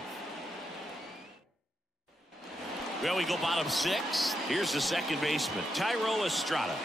Well, we go bottom six. Here's the second baseman, Thairo Estrada.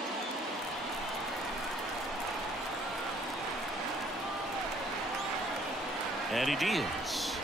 Eddie Diaz.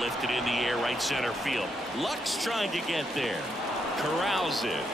Lifted in the air right center field. Lux trying to get there. Corrals it.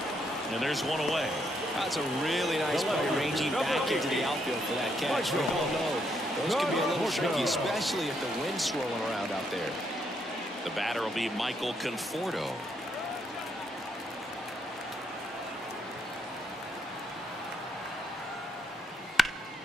And there's one away. That's a really nice play ranging back into the outfield for that catch. We all know those can be a little tricky, especially if the wind's swirling around out there. The batter will be Michael Conforto.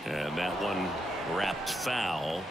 And that one wrapped foul.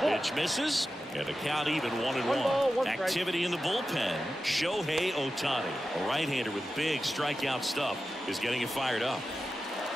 Pitch misses. And the count even one and One one. ball, one strike. Activity in the bullpen. Shohei Ohtani, a right-hander with big strikeout stuff, is getting it fired up.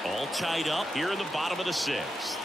All tied up here in the bottom of the sixth.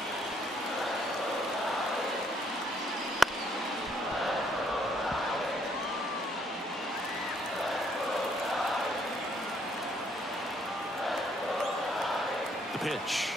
The pitch.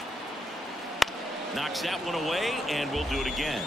Knocks that one away, and we'll do it again.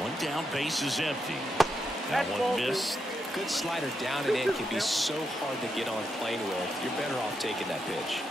One down, base is empty. That one missed. Good slider down and in can be so hard to get on plane with. You're better off taking that pitch.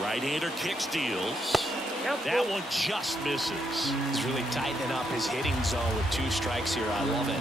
Right-hander kicks deals. That one just misses. He's really tightening up his hitting zone with two strikes here. I love it.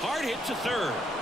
Hard hit to third.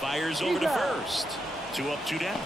Fires over to first. Two up, two down.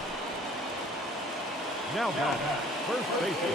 Now batting, first baseman,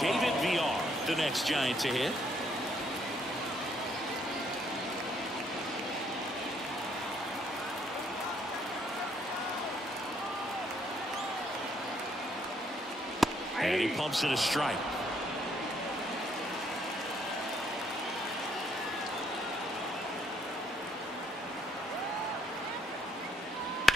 David David Villar, the next Giant to hit. And he pumps it a strike.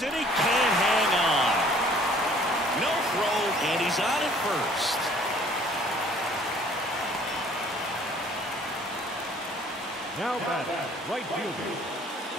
And he can't hang on. No throw, and he's on at first. Now batting, right fielder,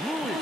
Luis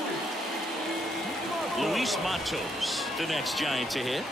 Luis Matos, the next Giant to hit.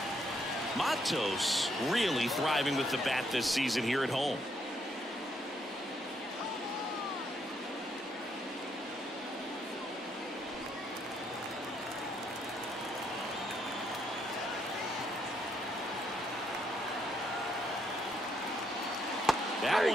Matos really thriving with the bat this season here at home.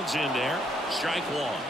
In there. Strike one.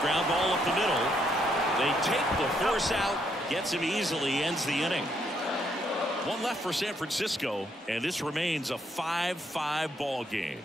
Ground ball up the middle. They take the force out. Gets him easily. Ends the inning. One left for San Francisco. And this remains a 5-5 ball game.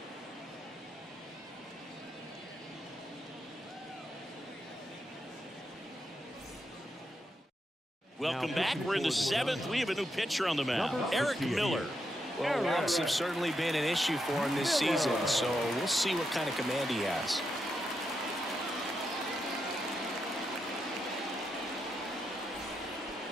Welcome back. We're in the seventh. We have a new pitcher on the mound. Erik Miller. Well, walks have certainly been an issue for him this season, so we'll see what kind of command he has.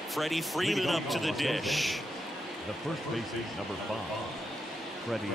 Freddie Freeman up to the dish. The first baseman, number five, Freddie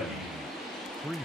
Freeman.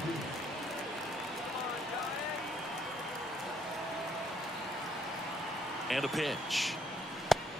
And a pitch.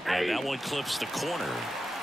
And that one clips the corner.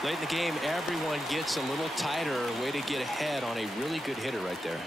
Late in the game, everyone gets a little tighter. Way to get ahead on a really good hitter right there.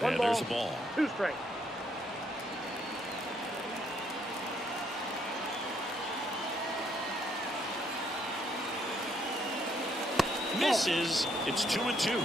One and there's a ball. ball. Two strikes. Misses oh. misses. It's two and two.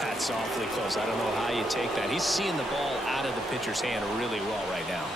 That's awfully close. I don't know how you take that. He's seeing the ball out of the pitcher's hand really well right now.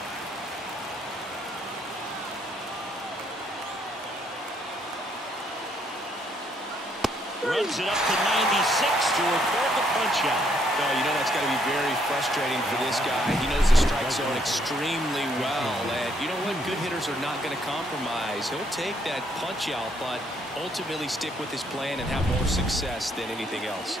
Runs it up to 96 to record the punch out. Oh, you know that's got to be very frustrating for this guy. He knows the strike zone extremely well. And you know what? Good hitters are not going to compromise. He'll take that punch out, but ultimately stick with his plan and have more success than anything else.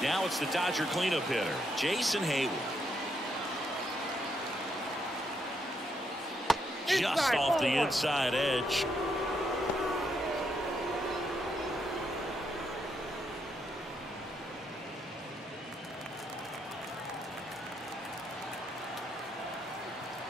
Now it's the Dodger cleanup hitter, Jason Heyward. Just off the inside edge.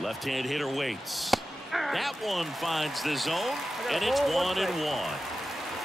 Left-hand hitter waits. That one finds the zone, and it's one and one.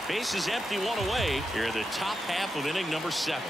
Base is empty, one away. Here in the top half of inning number seven.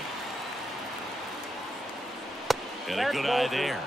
And a good eye there.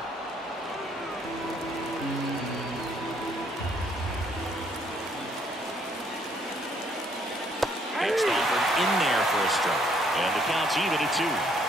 Pitched offered in there for a strike. And the count's even at two.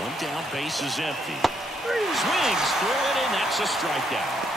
One down, base is empty. Swings through it, and that's a strikeout.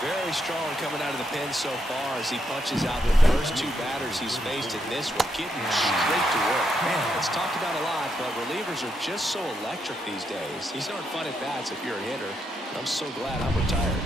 Very strong coming out of the pen so far as he punches out the first two batters he's faced in this one, getting straight to work. Man, it's talked about a lot, but relievers are just so electric these days. These aren't fun at bats if you're a hitter. I'm so glad I'm retired.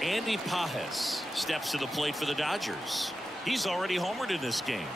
Andy Pages steps to the plate for the Dodgers. He's already homered in this game.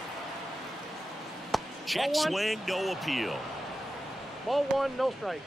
Check swing, no appeal. Ball one, no strikes.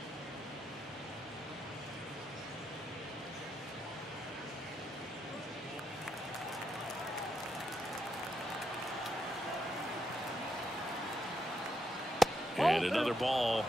And Ball another ball.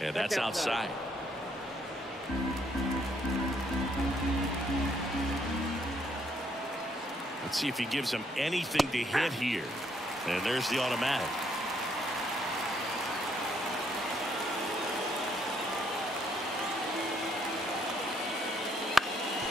And that's outside. Let's see if he gives him anything to hit here. And there's the automatic.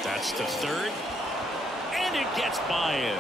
That's to third. And it gets by him.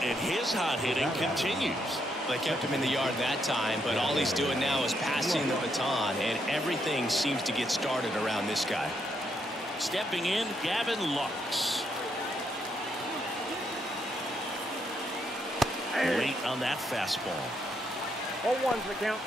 And his hot hitting continues. They kept him in the yard that time, but all he's doing now is passing the baton, and everything seems to get started around this guy. Stepping in, Gavin Lux. Late on that fastball. Oh, Ball one's the count.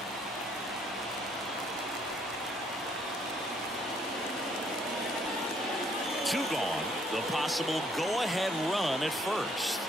Two gone. The possible go-ahead run at first.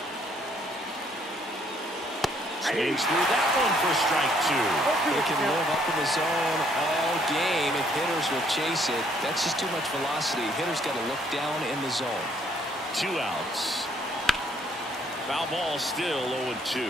Swings through that one for strike two. They can live up in the zone all game if hitters will chase it. That's just too much velocity. Hitters got to look down in the zone. Two outs. Foul ball still 0-2.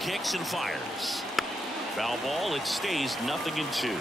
Kicks and fires. Foul ball, it stays nothing in two.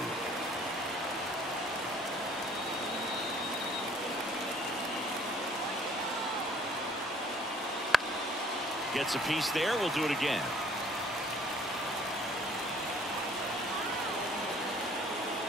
Gets a piece there, we'll do it again.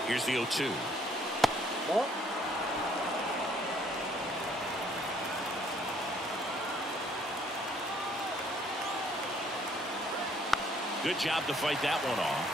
Here's the 0-2. Ball. Good job to fight that one off.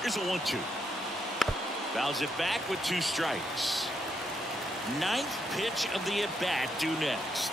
Here's a 1-2. Fouls it back with two strikes. Ninth pitch of the at-bat due next.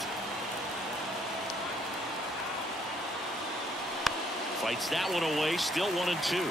Fights that one away, still one and two.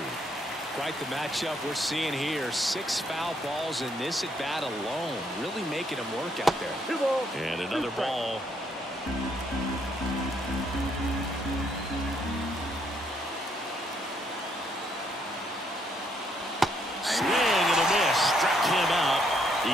Quite the matchup we're seeing here. Six foul balls in this at bat alone. Really making them work out there. And another ball.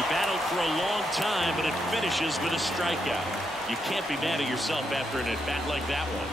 Battled for a long time, but it finishes with a strikeout. You can't be mad at yourself after an at-bat like that one.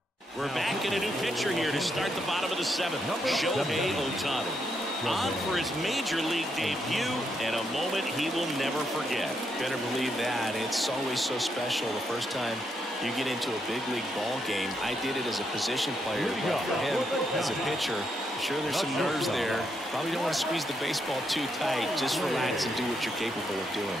We're back in a new pitcher here to start the bottom of the seventh. Shohei Ohtani. On for his major league debut and a moment he will never forget. Better believe that. It's always so special the first time you get into a big league ball game. I did it as a position player, but for him as a pitcher, I'm sure there's some nerves there. Probably don't want to squeeze the baseball too tight. Just relax and do what you're capable of doing.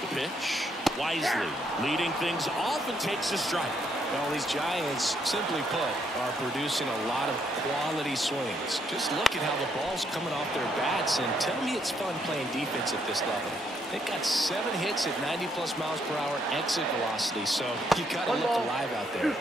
The pitch. Wisely leading things off and takes a strike. Well, these Giants, simply put, are producing a lot of quality swings. Just look at how the ball's coming off their bats, and tell me it's fun playing defense at this level. They've got seven hits at 90 plus miles per hour exit velocity, so you got to look alive out there.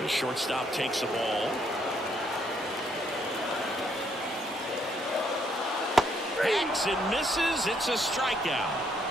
The shortstop takes the ball. Hacks and misses. It's a strikeout.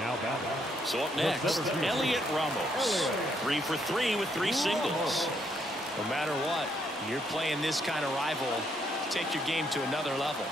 Now batting. So up next, Heliot Ramos. Three for three with three singles. No matter what, you're playing this kind of rival, take your game to another level.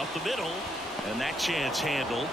Up the middle, and that chance handled.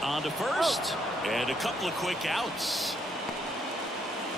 On to first, and a couple of quick outs.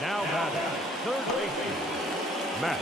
Now batting. Third baseman. Matt.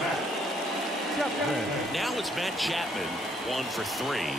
Chapman. Now it's Matt Chapman, one for three.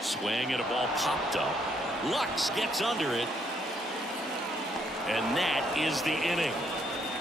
Swing and a ball popped up. Lux gets under it. And that is the inning.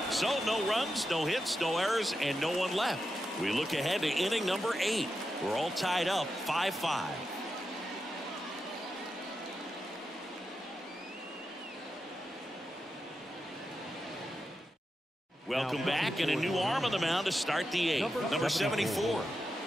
So no runs, no hits, no errors, and no one left. We look ahead to inning number eight. We're all tied up 5-5. Welcome back and a new arm on the mound to start the eighth. Number 74.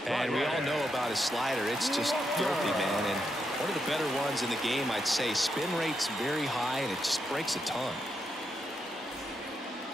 And we all know about his slider. It's just filthy, man. And one of the better ones in the game, I'd say. Spin rate's very high, and it just breaks a ton.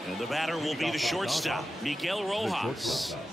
And the batter will be the shortstop, Miguel The Rojas. shortstop,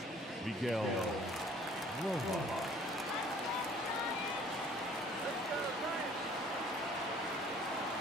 Miguel Rojas.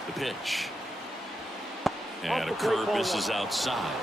The pitch. And a curve misses outside.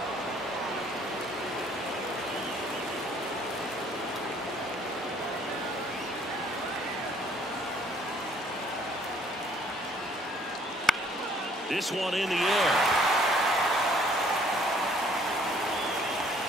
This one in the air.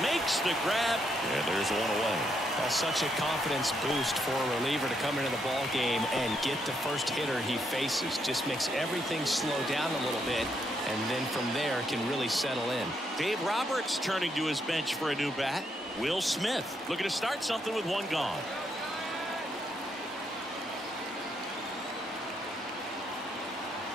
Makes the grab. And there's one away. That's such a confidence boost for a reliever to come into the ball game and get the first hitter he faces. Just makes everything slow down a little bit, and then from there can really settle in. Dave Roberts turning to his bench for a new bat. Will Smith looking to start something with one gone.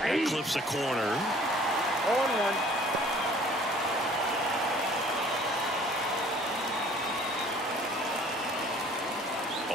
That clips a corner. 0-1.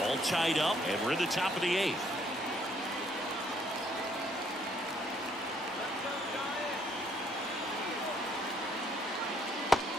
All tied up, and we're in the top of the eighth.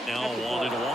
Now one and one.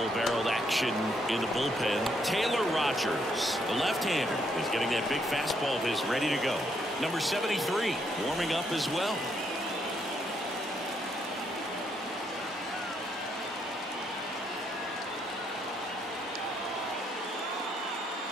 Double-barreled action in the bullpen. Taylor Rogers, the left-hander, is getting that big fastball of his ready to go. Number 73, warming up as well.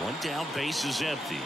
One down, base is empty.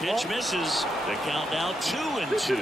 Pitch misses. The count now two and two.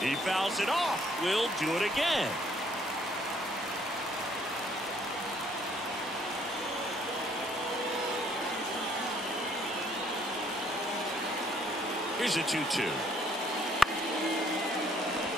He fouls it off. We'll do it again. Here's a 2-2.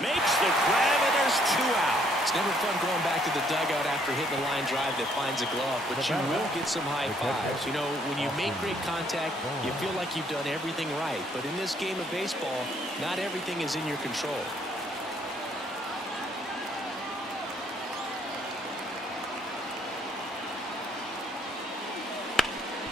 Makes the grab, and there's two out. It's never fun going back to the dugout after hitting a line drive that finds a glove, but you will get some high fives. You know, when you make great contact, you feel like you've done everything right. But in this game of baseball, not everything is in your control.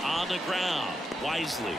on the ground wisely.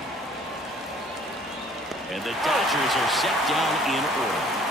And the Dodgers are set down in order.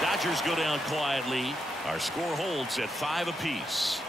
Dodgers go down quietly. Our score holds at five apiece.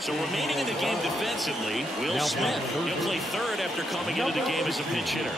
So remaining in the game defensively, Will Smith. He'll play third after coming into the game as a pinch hitter.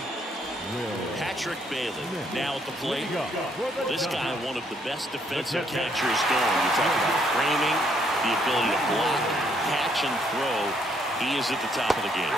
Patrick Bailey now at the plate. This guy, one of the best defensive catchers going. You talk about framing, the ability to block, catch, and throw. He is at the top of the game.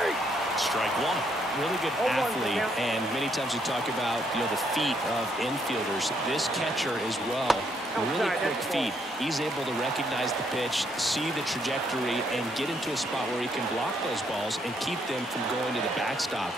Strike one. Really good athlete, and many times we talk about you know the feet of infielders. This catcher as well, really quick that's feet. He's able to recognize the pitch, see the trajectory, and get into a spot where he can block those balls and keep them from going to the backstop.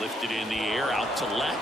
Lifted in the air out to left.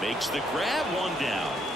Makes the grab one down.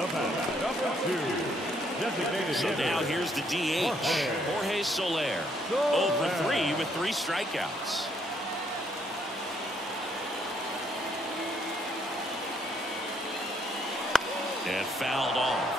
The number two, designated So hitter. now here's the DH, Jorge Soler. 0 for 3 with three strikeouts. And fouled off.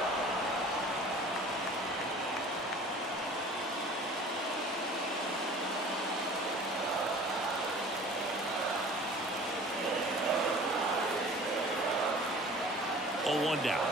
Oh, one down.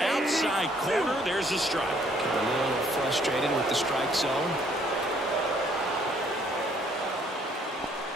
Outside corner, there's a strike. Get A little frustrated with the strike zone.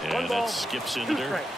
One And ball, that skips in two there. strikes.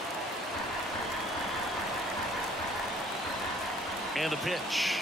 And the pitch.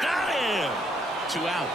Got him! Two out.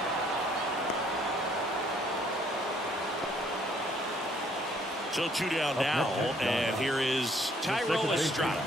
So two down now, and here is The second Thairo baseman, Estrada.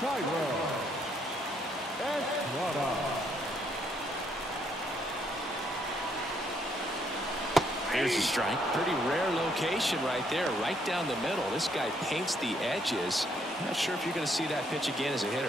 Thairo Estrada. There's a strike. Pretty rare location right there, right down the middle. This guy paints the edges. Not sure if you're going to see that pitch again as a hitter.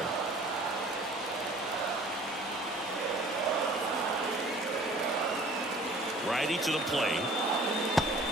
Righty to the plate.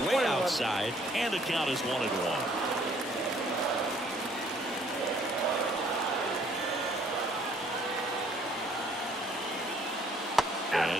Way outside, and the count is one and one.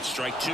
It's strike two.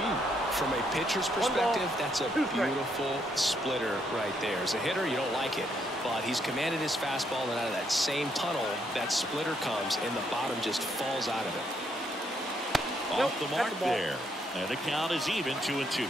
From a pitcher's perspective, that's a beautiful splitter right there. As a hitter, you don't like it, but he's commanded his fastball, and out of that same tunnel, that splitter comes, and the bottom just falls out of it. Off the mark the there. And the count is even, two and two.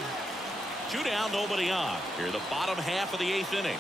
Two down, nobody on. Here, the bottom half of the eighth inning.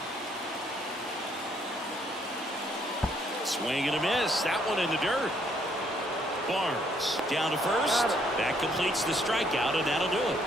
Swing and a miss. That one in the dirt. Barnes down to first. That completes the strikeout, and that'll do it.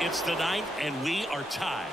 It's the ninth, and we are tied.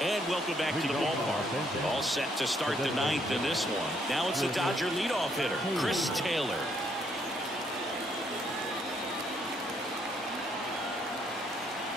And welcome back to the ballpark. All set to start the ninth in this one. Now it's the Dodger leadoff hitter, Chris Taylor.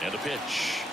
And the pitch.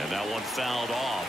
And that one fouled off.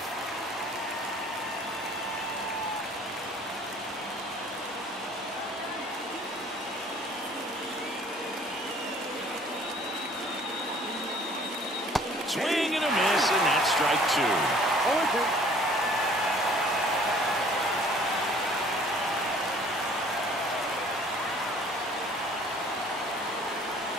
Swing and a miss, and that's strike two.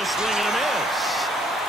a swing and a miss.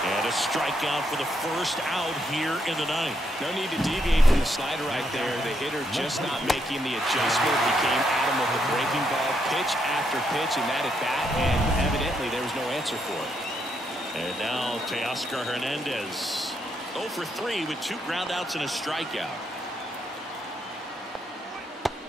And a strikeout for the first out here in the ninth. No need to deviate from the slider right there. The hitter just not making the adjustment. He came at him with the breaking ball pitch after pitch and that at bat, and evidently there was no answer for it. And now Teoscar Hernandez 0 for 3 with two groundouts and a strikeout.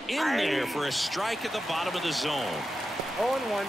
In there for a strike at the bottom of the zone. 0 and 1.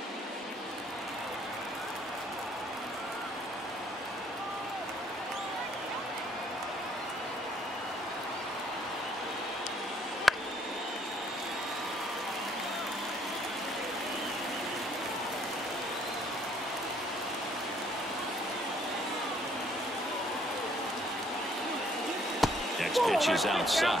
Pitch is outside.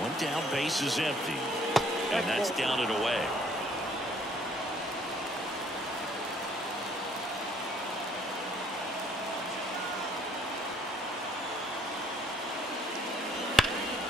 One down base is empty. And that's down and away.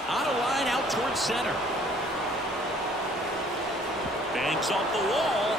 On a line out towards center. Bangs off the wall.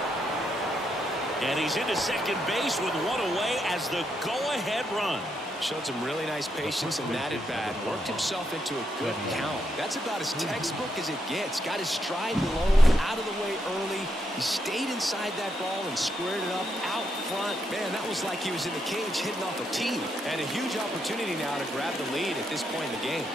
And he's into second base with one away as the go-ahead run. Showed some really nice patience in that at bat. Worked himself into a good count. That's about as textbook as it gets. Got his stride low, out of the way early. He stayed inside that ball and squared it up out front. Man, that was like he was in the cage hitting off a tee. And a huge opportunity now to grab the lead at this point in the game.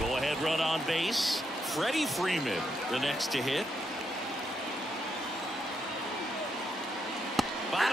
Go ahead run on base. Freddie Freeman the next to hit.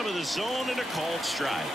Of the zone and a called strike.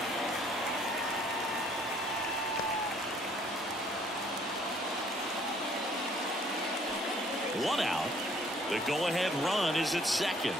One out. The go-ahead run is at second.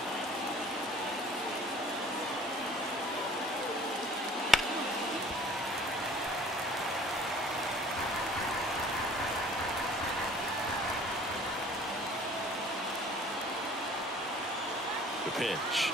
The pitch.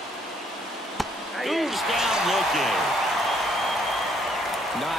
Goes down looking.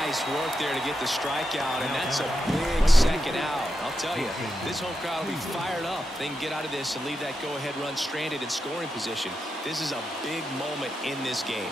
Nice work there to get the strikeout, and that's a big second out. I'll tell you, this home crowd will be fired up. They can get out of this and leave that go-ahead run stranded in scoring position. This is a big moment in this game.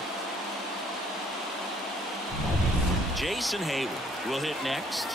Jason Heyward will hit next.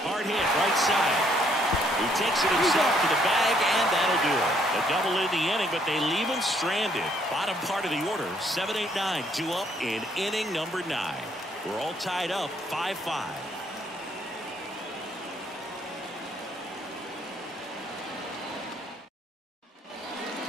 Hard hit right side. He takes it himself to the bag, and that'll do it. A double in the inning, but they leave him stranded. Bottom part of the order, 7-8-9, two up in inning number nine. We're all tied up, 5-5.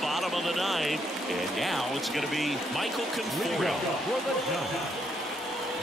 Bottom of the ninth, and now it's going to be Michael Conforto. The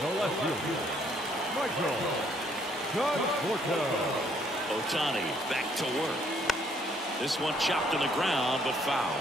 the left fielder, Michael Conforto. Ohtani back to work. This one chopped on the ground, but foul.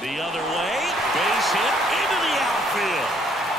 The other way, base hit into the outfield.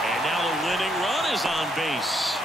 And now the winning run is on base.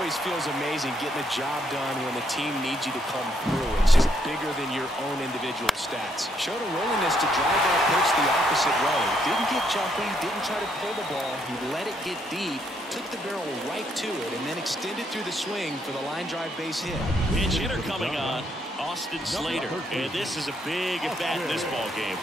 Always feels amazing getting a job done when the team needs you to come through. It's just bigger than your own individual stats. Showed a willingness to drive that pitch the opposite way. Didn't get jumpy, didn't try to pull the ball. He let it get deep, took the barrel right to it, and then extended through the swing for the line drive base hit. Pinch hitter coming on, Austin Slater. And this is a big at bat in this ball game.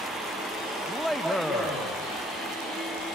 Later.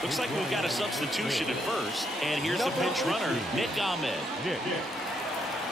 Looks like we've got a substitution at first. And here's the pinch runner, Nick Ahmed. Nick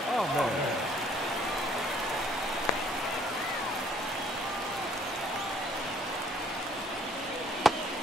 Ahmed.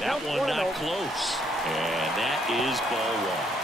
That one not close. And that is ball one.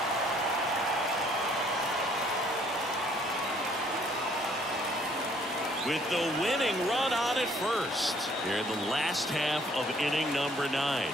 With the winning run on at first. Here in the last half of inning number nine.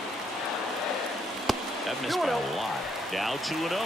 That missed by oh. a lot. Now 2 and 0.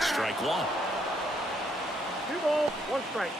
Strike one. Two balls, one strike.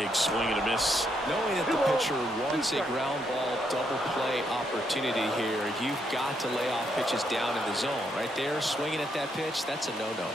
Big swing and a miss. Knowing that the pitcher wants a ground ball double play opportunity here, you've got to lay off pitches down in the zone. Right there, swinging at that pitch, that's a no-no.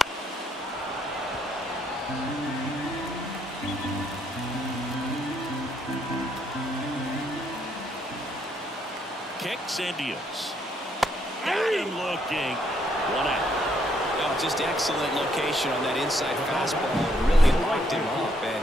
Kicks and deals. Got him looking. One out. Just excellent location on that inside fastball. Really locked him up. And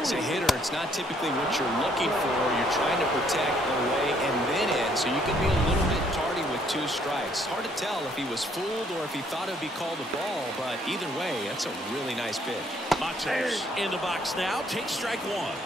as a hitter, it's not typically what you're looking for. You're trying to protect away and then in, so you can be a little bit tardy with two strikes. Hard to tell if he was fooled or if he thought it would be called a ball, but either way, that's a really nice pitch. Matos in the box now. Takes strike one.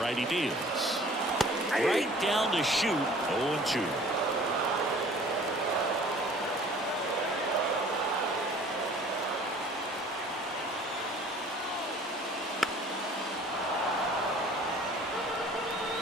Righty deals. Right down to shoot 0-2.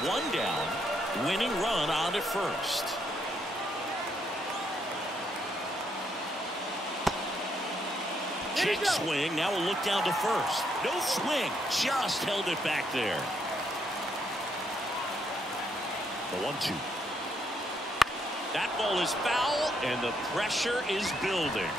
One down, winning run on at first. Check swing. Now we'll look down to first. No swing. Just held it back there. The one two. That ball is foul and the pressure is building.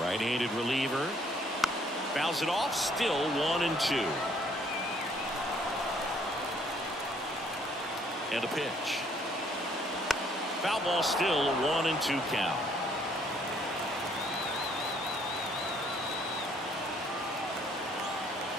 Right-handed reliever. Fouls it off. Still one and two. And a pitch. Foul ball still one and two count.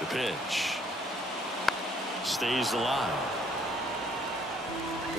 The pitch stays alive.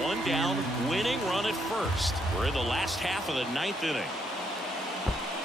One down, winning run at first. We're in the last half of the ninth inning.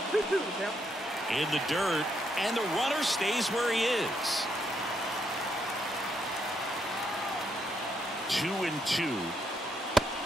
Two two count. In the dirt, and the runner stays where he is. Two and two.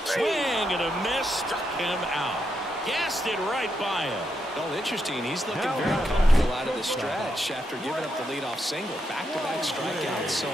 Swing and a miss struck him out. Gassed it right by him. Well, interesting. He's looking very comfortable out of the stretch after giving up the leadoff single. Back-to-back strikeouts. So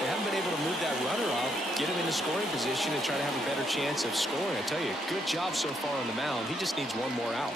they haven't been able to move that runner off, get him into scoring position, and try to have a better chance of scoring. I tell you, good job so far on the mound. He just needs one more out.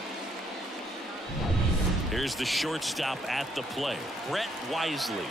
Here's the shortstop at the play, Brett Wisely.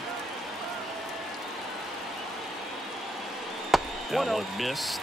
That One oh. one out. missed.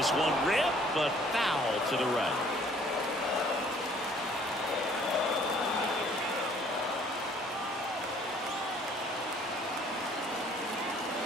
This one ripped, but foul to the right.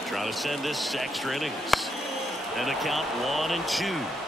Trying to send this extra innings. And the count one and two.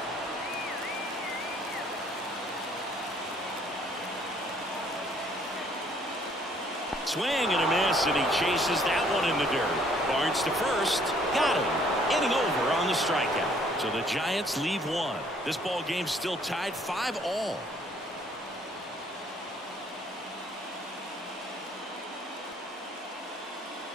Swing and a miss, and he chases that one in the dirt. Barnes to first. Got him. Inning over on the strikeout. So the Giants leave one. This ball game's still tied five all.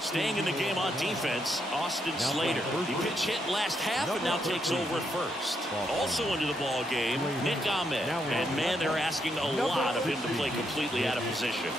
Staying in the game on defense, Austin Slater. playing He pitch hit last half and now takes over at first. Also into the ball game, Nick Ahmed. And man, they're asking a lot of him to play completely out of position.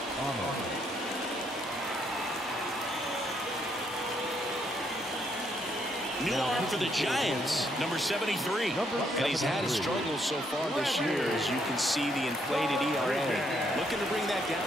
New arm for the Giants, number 73. And he's had his 73. struggles so far this year, as you can see the inflated ERA. Looking to bring that down.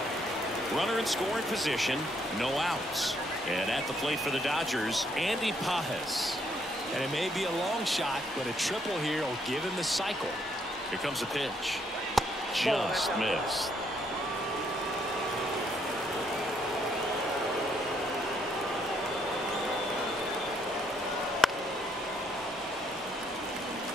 Runner in scoring position, no outs. And at the plate for the Dodgers, Andy Pages. And it may be a long shot, but a triple here will give him the cycle. Here comes a pitch. Just missed.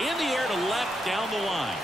In the air to left down the line.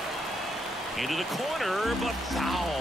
Into the corner, but foul.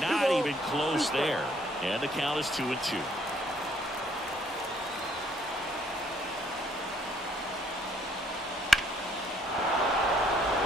Not even close there. And the count is two and two.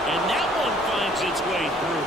And that one finds its way through.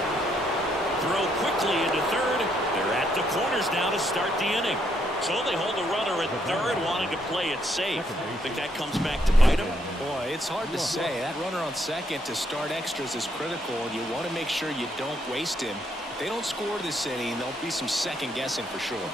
Throw quickly into third. They're at the corners now to start the inning. So they hold the runner at third, wanting to play it safe. Think that comes back to bite them? Boy, it's hard to say. That runner on second to start extras is critical, and you want to make sure you don't waste him. If they don't score this inning, there'll be some second guessing for sure.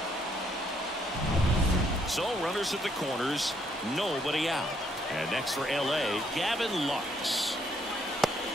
So runners at the corners, nobody out. And next for L.A., Gavin Lux.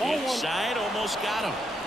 Inside, almost got him.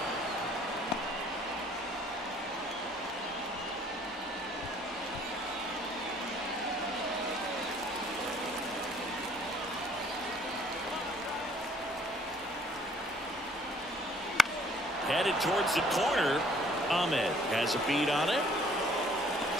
Headed towards the corner. Ahmed has a beat on it.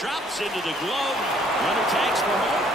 Drops into the glove. Runner tags for home.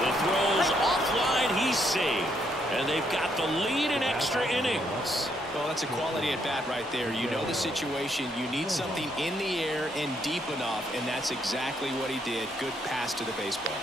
The throw's offline. He's saved. And they've got the lead in extra innings. Well, that's a quality at bat right there. You know the situation. You need something in the air and deep enough, and that's exactly what he did. Good pass to the baseball.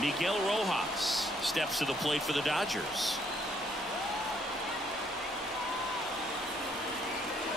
Miguel Rojas steps to the plate for the Dodgers.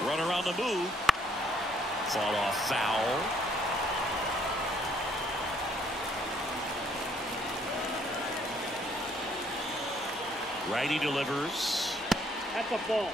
Runner on the move. Fall off foul. Righty delivers. That's the ball.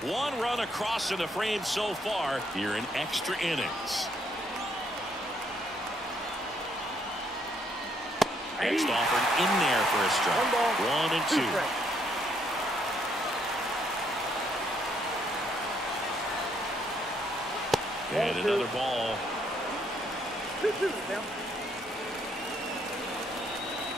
One run across in the frame so far here in extra innings. Next offered in there for a strike. One ball. One and Two two. strikes. And another ball. The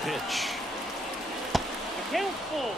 pitch. Account full.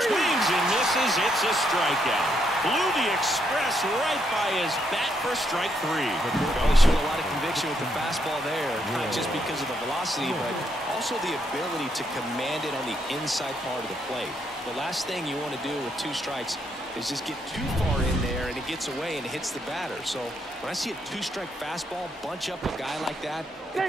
Swings and misses. It's a strikeout. Blew the express right by his bat for strike three. Well, he showed a lot of conviction with the fastball there, not just because of the velocity, but also the ability to command it on the inside part of the plate. The last thing you want to do with two strikes is just get too far in there and it gets away and hits the batter. So when I see a two-strike fastball bunch up a guy like that, it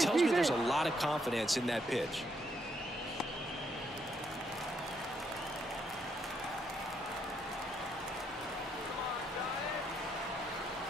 tells me there's a lot of confidence in that pitch.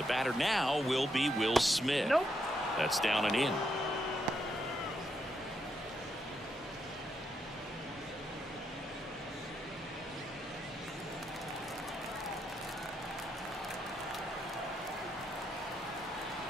Batter now will be Will Smith. Nope. That's down and in.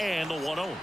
And the 1-0.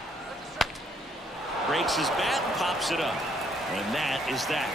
Breaks his bat and pops it up. And that is that.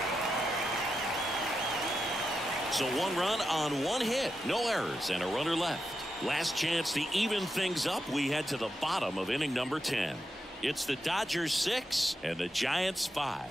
So one run on one hit. No errors and a runner left. Last chance to even things up. We head to the bottom of inning number 10. It's the Dodgers 6 and the Giants 5.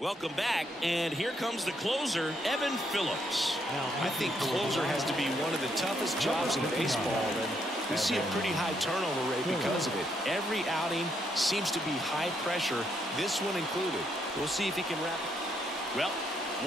Welcome back, and here comes the closer, Evan Phillips. I think closer has to be one of the toughest jobs in baseball, and we see a pretty high turnover rate because of it. Every outing seems to be high pressure, this one included. We'll see if he can wrap it. Well,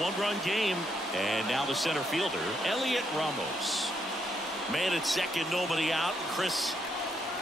one run game, and now the center fielder, Heliot Ramos. Man at second, nobody out. Chris,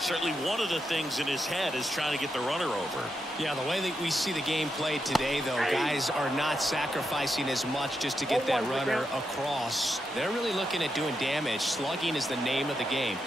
certainly one of the things in his head is trying to get the runner over. Yeah, the way that we see the game played today, though, guys are not sacrificing as much just to get that runner across. They're really looking at doing damage. Slugging is the name of the game.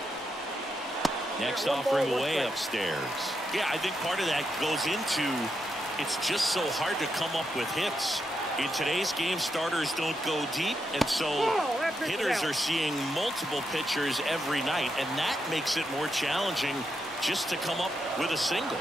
Next offering ball, away strike. upstairs. Yeah, I think part of that goes into it's just so hard to come up with hits. In today's game, starters don't go deep, and so Oh, that pitch is hitters are seeing multiple pitchers every night, and that makes it more challenging just to come up with a single.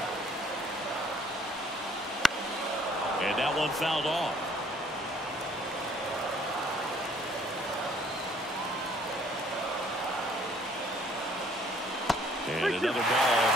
And that one fouled off. And another ball.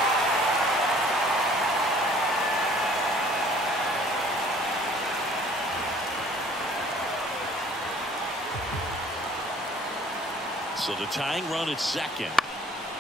So the tying run at second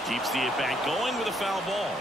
keeps the at bat going with a foul ball.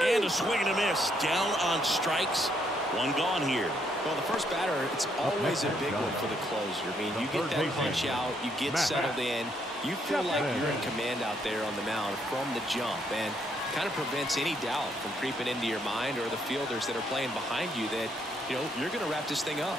And a swing and a miss down on strikes. One gone here. Well, the first batter, it's always a big one for the closer. I mean, you get that punch out, you get settled in, you feel like you're in command out there on the mound from the jump, and kind of prevents any doubt from creeping into your mind or the fielders that are playing behind you that, you know, you're going to wrap this thing up.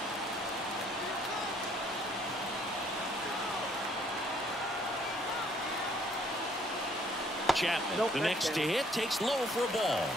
Chapman, Nope, the next to hit, takes low for a ball.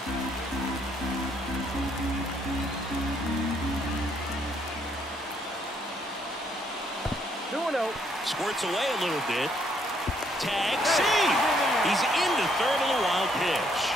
Oh. Squirts away a little bit. Tag, save. He's into third on a wild pitch.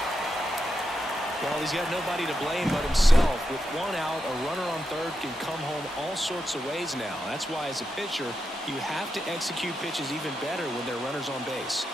Well, he's got nobody to blame but himself. With one out, a runner on third can come home all sorts of ways now. That's why, as a pitcher, you have to execute pitches even better when there are runners on base.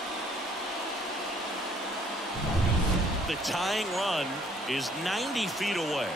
The tying run is 90 feet away.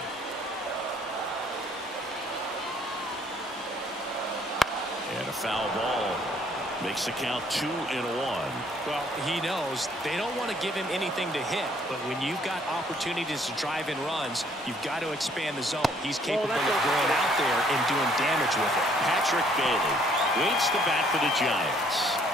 And a foul ball makes the count two and one. Well, he knows they don't want to give him anything to hit, but when you've got opportunities to drive in runs, you've got to expand the zone. He's capable of going out there and doing damage with it. Patrick Bailey waits the bat for the Giants.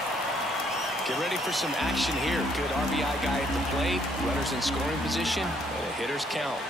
Get ready for some action here. Good RBI guy at the plate, runners in scoring position, and a hitter's count.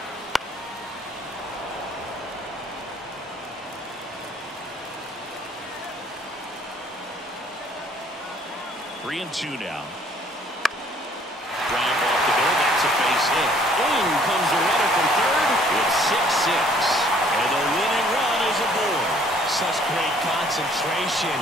Three and two now. Ground off the door. That's a base hit. In comes the runner from third with 6-6. And the winning run is aboard. Such great concentration.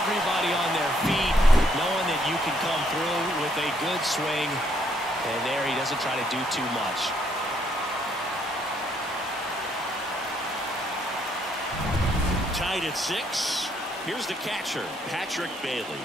Everybody on their feet, knowing that you can come through with a good swing. And there he doesn't try to do too much. Tied at six. Here's the catcher, Patrick Bailey.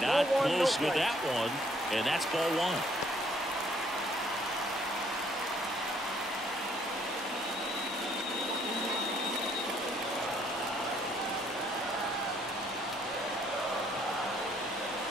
Not one, close no with that one, and that's ball one.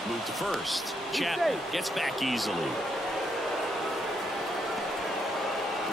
Move to first. Chapman gets back easily.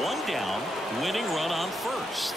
One down, winning run on first.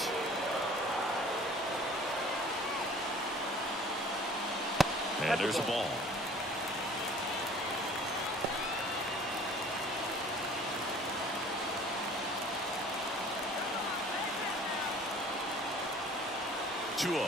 And there's a ball. Two zero.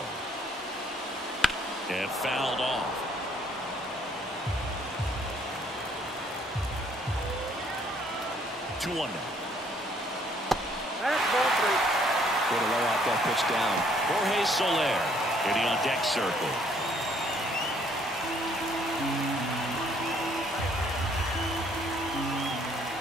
And fouled off. Two one now. That's ball three. Way to lay out that pitch down. Jorge Soler hitting on deck circle.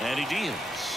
Andy Diaz.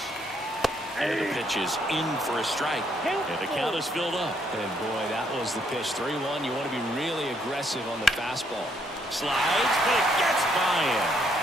And the pitch is in for a strike. And the count is filled up. And boy, that was the pitch. 3-1. You want to be really aggressive on the fastball. Slides, but it gets by him.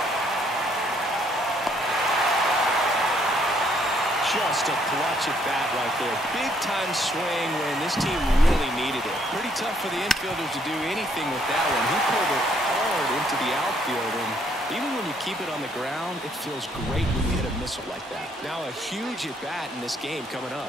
Just a clutch at bat right there. Big time swing when this team really needed it. Pretty tough for the infielders to do anything with that one. He pulled it hard into the outfield. And even when you keep it on the ground, it feels great when you hit a missile like that. Now a huge at bat in this game coming up.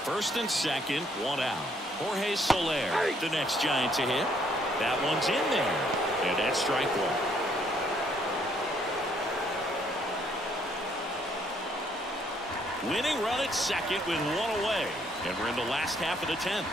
First and second, one out. Jorge Soler, the next Giant to hit. That one's in there. And that's strike one. Winning at second with one away. And we're in the last half of the 10th.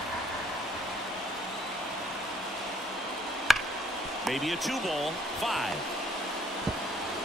Maybe a two ball, five.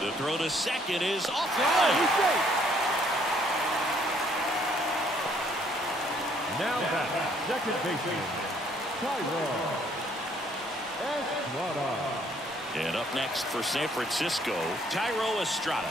The throw to second is offline. He's safe. Now back, second baseman, Thairo Estrada. And up next for San Francisco, Thairo Estrada.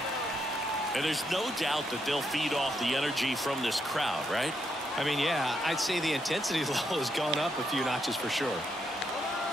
And there's no doubt that they'll feed off the energy from this crowd, right? I mean, yeah, I'd say the intensity level has gone up a few notches for sure.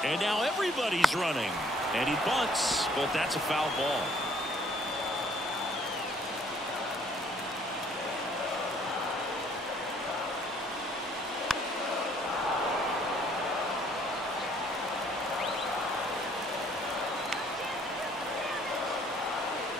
And now everybody's running. And he bunts, but that's a foul ball.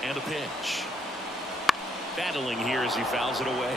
And a pitch. Battling here as he fouls it away.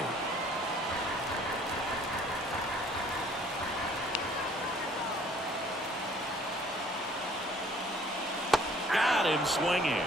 Got him swinging.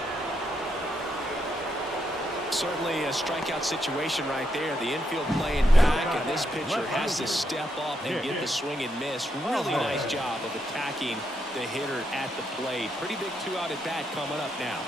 Certainly a strikeout situation right there. The infield playing back, and this pitcher has to step up and get the swing and miss. Really oh, nice job of attacking the hitter at the plate. Pretty big two-out at bat coming up now.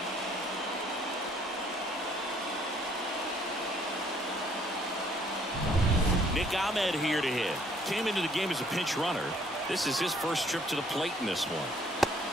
Nick Ahmed here to hit. Came into the game as a pinch runner. This is his first trip to the plate in this one.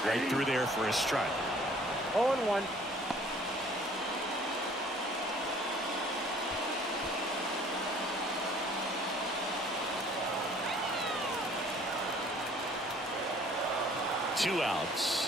Right through there for a strike. 0-1. Two outs.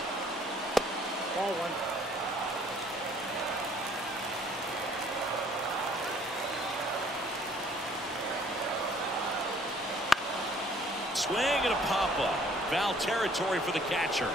Swing and a pop-up. Foul territory for the catcher.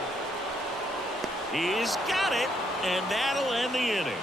He's got it, and that'll end the inning.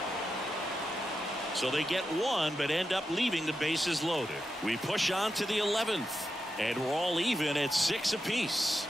So they get one, but end up leaving the bases loaded. We push on to the 11th, and we're all even at six apiece.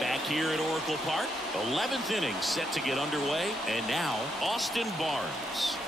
Back here at Oracle Park, 11th inning set to get underway, and now Austin Barnes.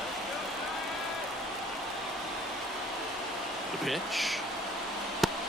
Pitch.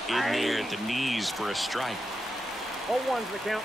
In there at the knees for a strike. Ball one's the count.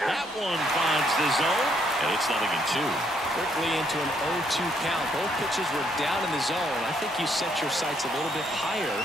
That one finds the zone, and it's nothing in two. Quickly into an 0-2 count. Both pitches were down in the zone. I think you set your sights a little bit higher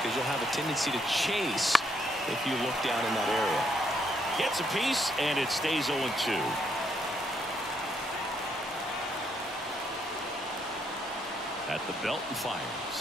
because you'll have a tendency to chase if you look down in that area. Gets a piece, and it stays 0-2. At the belt and fires.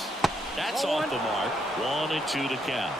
That's Ball off one. the mark. One and two to count.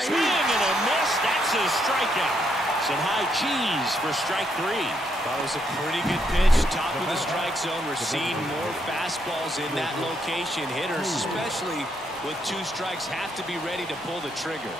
Swing and a miss. That's a strikeout. Some high cheese for strike three. That was a pretty good pitch. Top of the strike zone. We're seeing more fastballs in that mm-hmm. location. Hitters, mm. especially with two strikes, have to be ready to pull the trigger.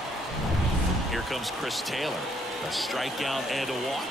Here comes Chris Taylor. A strikeout and a walk.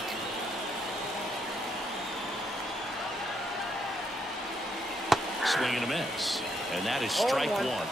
Swing and a miss. And that is Oh, strike one. one.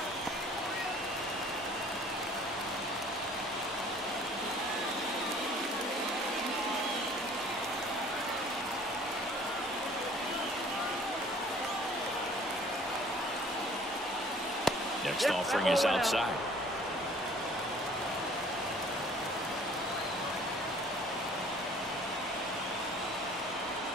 Next offering is outside.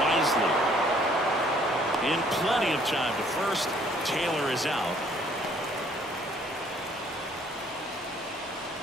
Wisely. In plenty of time to first. Taylor is out.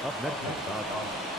Up next is Dodgers.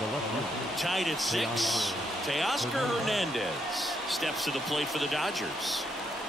The left Tied at six. Teoscar Hernandez steps to the plate for the Dodgers.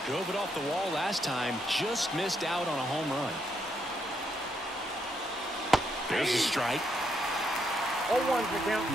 Drove it off the wall last time. Just missed out on a home run. There's a strike. Ball one's the count.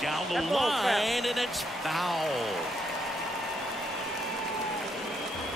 Down the That line, and it's foul.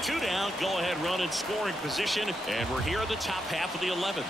Two down, go ahead run in scoring position, and we're here at the top half of the 11th.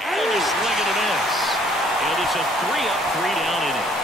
And a swing and a miss. And it's a three up, three down inning.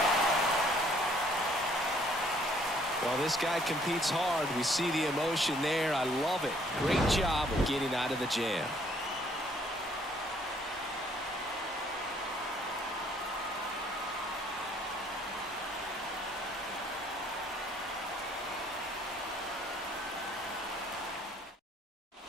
Well, this guy competes hard. We see the emotion there. I love it. Great job of getting out of the jam.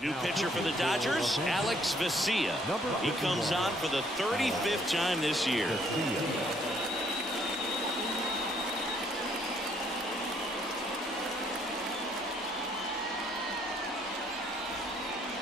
New pitcher for the Dodgers, Alex Vesia. He comes on for the 35th time this year.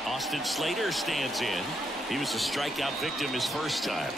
Austin Slater stands in. He was a strikeout victim his first time.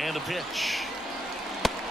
And a pitch.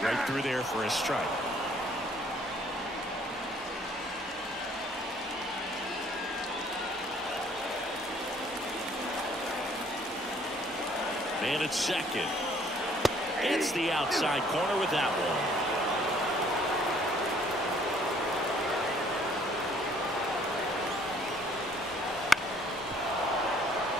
Right through there for a strike. Man at second. It's the outside corner with that one.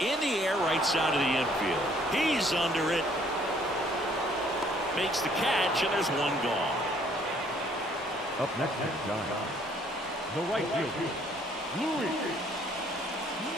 in the air right side of the infield. He's under it. Makes the catch, and there's one gone. Up next is Giants. The right fielder, Luis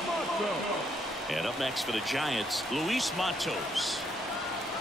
Matos. And up next for the Giants, Luis Matos.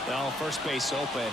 Well, first base open.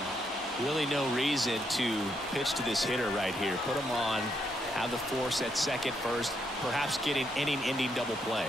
Really no reason to pitch to this hitter right here. Put him on have the force at second first, perhaps getting inning-ending double play.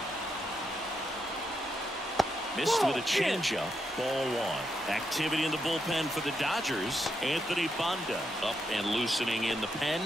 Missed with a changeup. Ball one. Activity in the bullpen for the Dodgers. Anthony Banda up and loosening in the pen.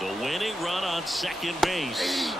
The winning run on second base.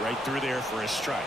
Right through there for a strike.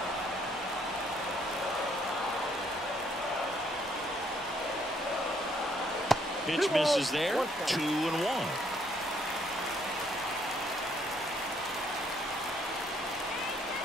Pitch misses there. Two and one.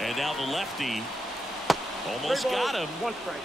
And now the lefty almost Three got him. One strike.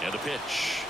And the pitch.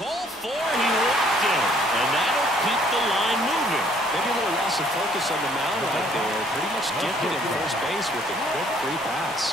Ball four, he walked in. And that'll keep the line moving. Maybe a little loss of focus on the mound right uh-huh. there. Pretty much uh-huh. gifted at first base with a quick free pass.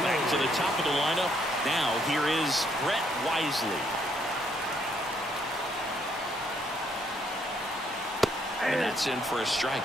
Back to the top of the lineup. Now here is Brett Wisely. And that's in for a strike.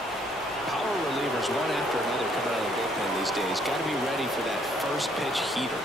Power relievers, one after another, coming out of the bullpen these days. Got to be ready for that first pitch heater.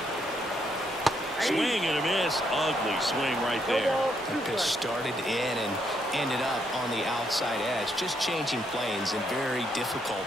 Swing and a miss. Ugly swing right there. ball, That pitch started in and ended up on the outside edge. Just changing planes and very difficult,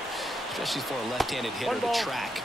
especially for a left-handed hitter One to track.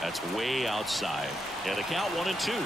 That's way outside. Yeah, the count one and two.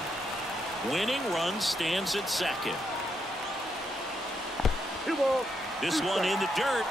Winning run stands at second. Two balls. This one strikes. in the dirt.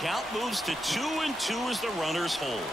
Count moves to two and two as the runners hold.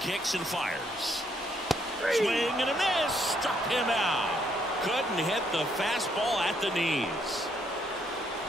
Kicks and fires. Swing and a miss. Struck him out. Couldn't hit the fastball at the knees.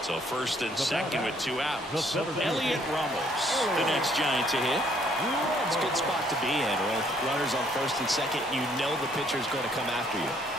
So first and second with two outs. Heliot Ramos, the next Giant to hit. It's a good spot to be in with runners on first and second. You know the pitcher is going to come after you.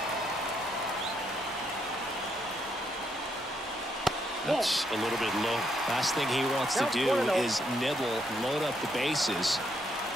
That's a little bit low. Last thing he wants to do one and is nibble, load up the bases,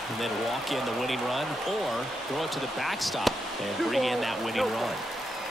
and then walk in the winning run or throw it to the backstop and bring in that winning run.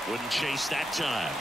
Wouldn't chase that time.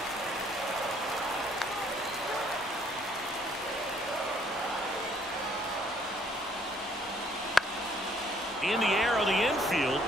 In the air on the infield.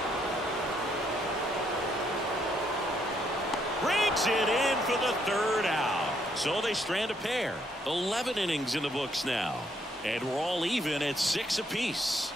Brings it in for the third out. So they strand a pair. 11 innings in the books now. And we're all even at six apiece.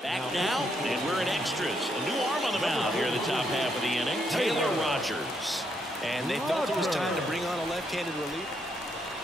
Back now, and we're in extras. A new arm on the mound here in the top half of the inning. Taylor Rogers. And they felt it was time to bring on a left-handed reliever.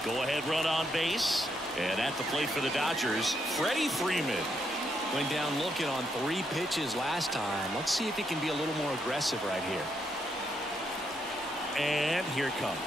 Go ahead run on base. And at the plate for the Dodgers, Freddie Freeman. Went down looking on three pitches last time. Let's see if he can be a little more aggressive right here. And here it comes.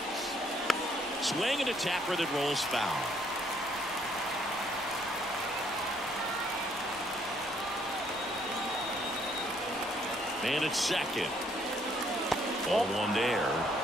Swing and a tapper that rolls foul. And it's second. Ball one there.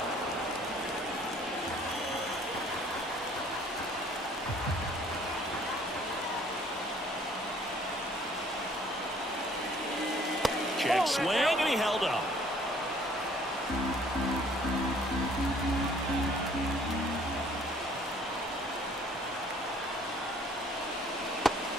Check swing and he held up.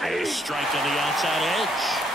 A strike on the outside edge.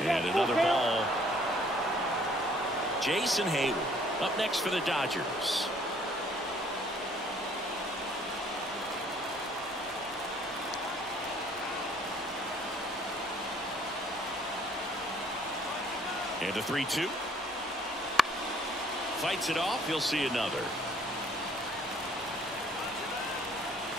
And another ball. Jason Heyward up next for the Dodgers. And a 3 2. Fights it off. He'll see another.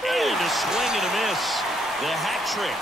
And a swing and a miss. The hat trick.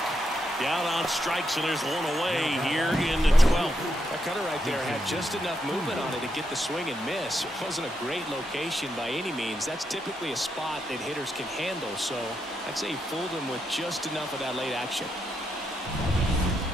Down on strikes, and there's one away here in the 12th. That cutter right there had just enough movement on it to get the swing and miss. It wasn't a great location by any means. That's typically a spot that hitters can handle. So I'd say he fooled him with just enough of that late action.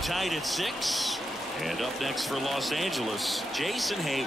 Tied at six. And up next for Los Angeles, Jason Heyward.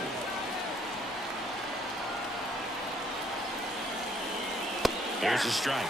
There's a strike.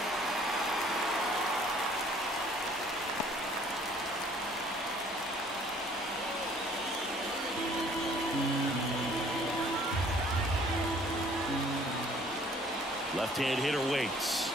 Left-hand hitter waits.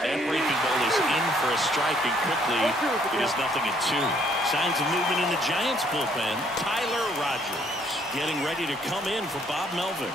That breaking ball is in for a strike, and quickly it is nothing at two. Signs of movement in the Giants bullpen. Tyler Rogers getting ready to come in for Bob Melvin.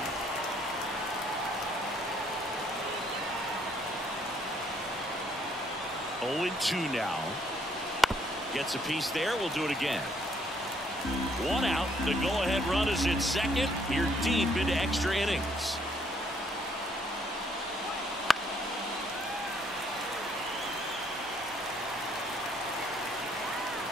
Oh and 2 now. Gets a piece there. We'll do it again. One out. The go-ahead run is in second. You're deep into extra innings.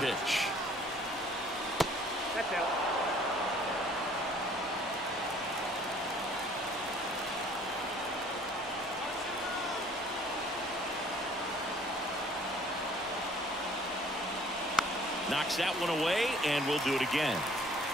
Pitch. That's out. Knocks that one away, and we'll do it again.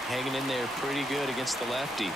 Hanging in there pretty good against the lefty.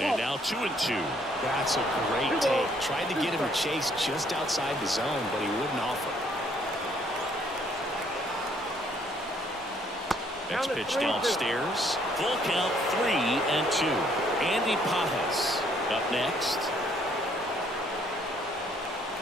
And now two and two. That's a great take. Tried to get him to chase just outside the zone, but he wouldn't offer. Next pitch downstairs. Full count three and two. Andy Pages up next.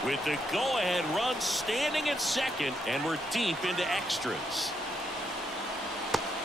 With the go-ahead run standing at second, and we're deep into extras.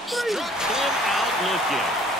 Struck him out looking.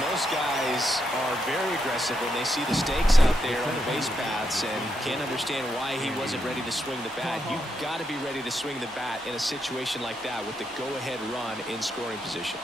Most guys are very aggressive when they see the stakes out there on the base paths and can't understand why he wasn't ready to swing the bat. You've got to be ready to swing the bat in a situation like that with the go-ahead run in scoring position.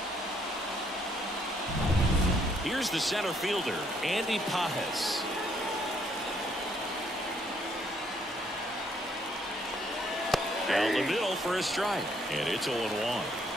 Here's the center fielder, Andy Pages. Down the middle for a strike. And it's 0-1.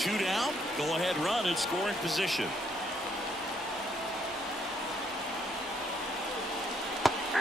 Two down. Go ahead run in scoring position.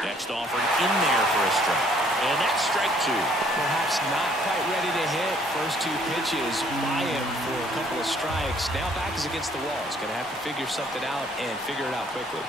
Next offering in there for a strike. And that's strike two. Perhaps not quite ready to hit. First two pitches by him for a couple of strikes. Now back is against the wall. He's going to have to figure something out and figure it out quickly.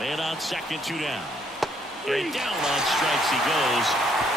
Man on second, two down. And down on strikes he goes.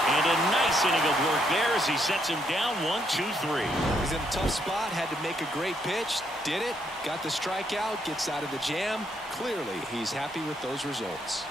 And a nice inning of work there as he sets him down one, two, three. He's in a tough spot. Had to make a great pitch. Did it. Got the strikeout. Gets out of the jam. Clearly, he's happy with those results.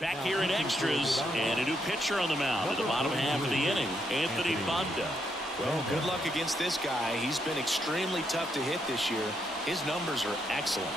Back here in extras and a new pitcher on the mound at the bottom half of the inning, Anthony Banda. Well, good luck against this guy. He's been extremely tough to hit this year. His numbers are excellent.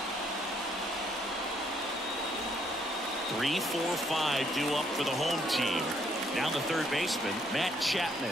Three, four, five due up for the home team. Now the third baseman, Matt Chapman.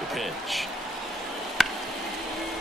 The pitch.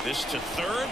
This to third.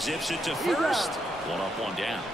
Zips it to first. One up, one down.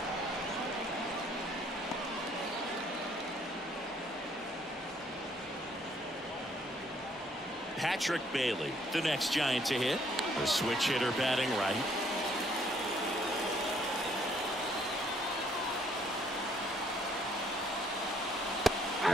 Patrick Bailey, the next Giant to hit. The switch hitter batting right.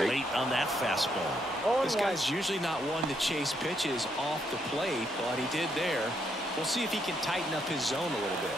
Late on that fastball. Oh, This guy's usually not one to chase pitches off the plate, but he did there. We'll see if he can tighten up his zone a little bit.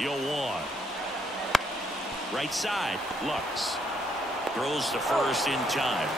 Yo one. Right side. Lux. Throws to first in time.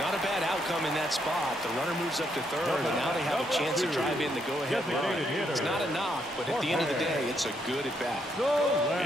Not a bad outcome in that spot. The runner moves up to third, and now they have a chance to drive in the go-ahead run. It's not a knock, but at the end of the day, it's a good at-bat.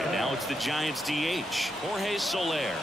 And now it's the Giants DH. Jorge Soler.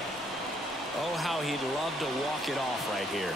Oh, how he'd love to walk it off right here.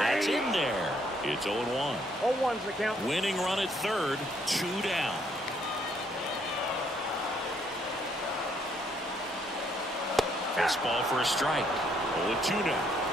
That's in there. It's 0-1. 0-1's the count. Winning run at third. Two down. Fastball for a strike. 0 2 now.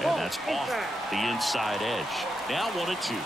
And Oh, that's off the inside edge. Now one and two.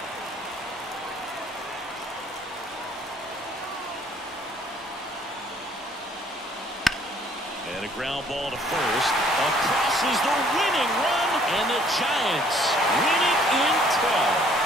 And a ground ball to first. Across is the winning run. And the Giants win it in 12.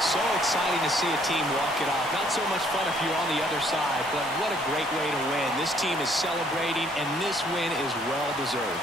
So exciting to see a team walk it off. Not so much fun if you're on the other side, but what a great way to win. This team is celebrating, and this win is well deserved.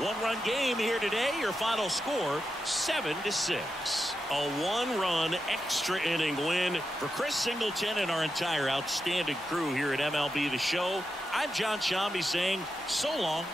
One run game here today. Your final score seven to six. A one run extra inning win for Chris Singleton and our entire outstanding crew here at MLB The Show. I'm Jon Sciambi saying so long.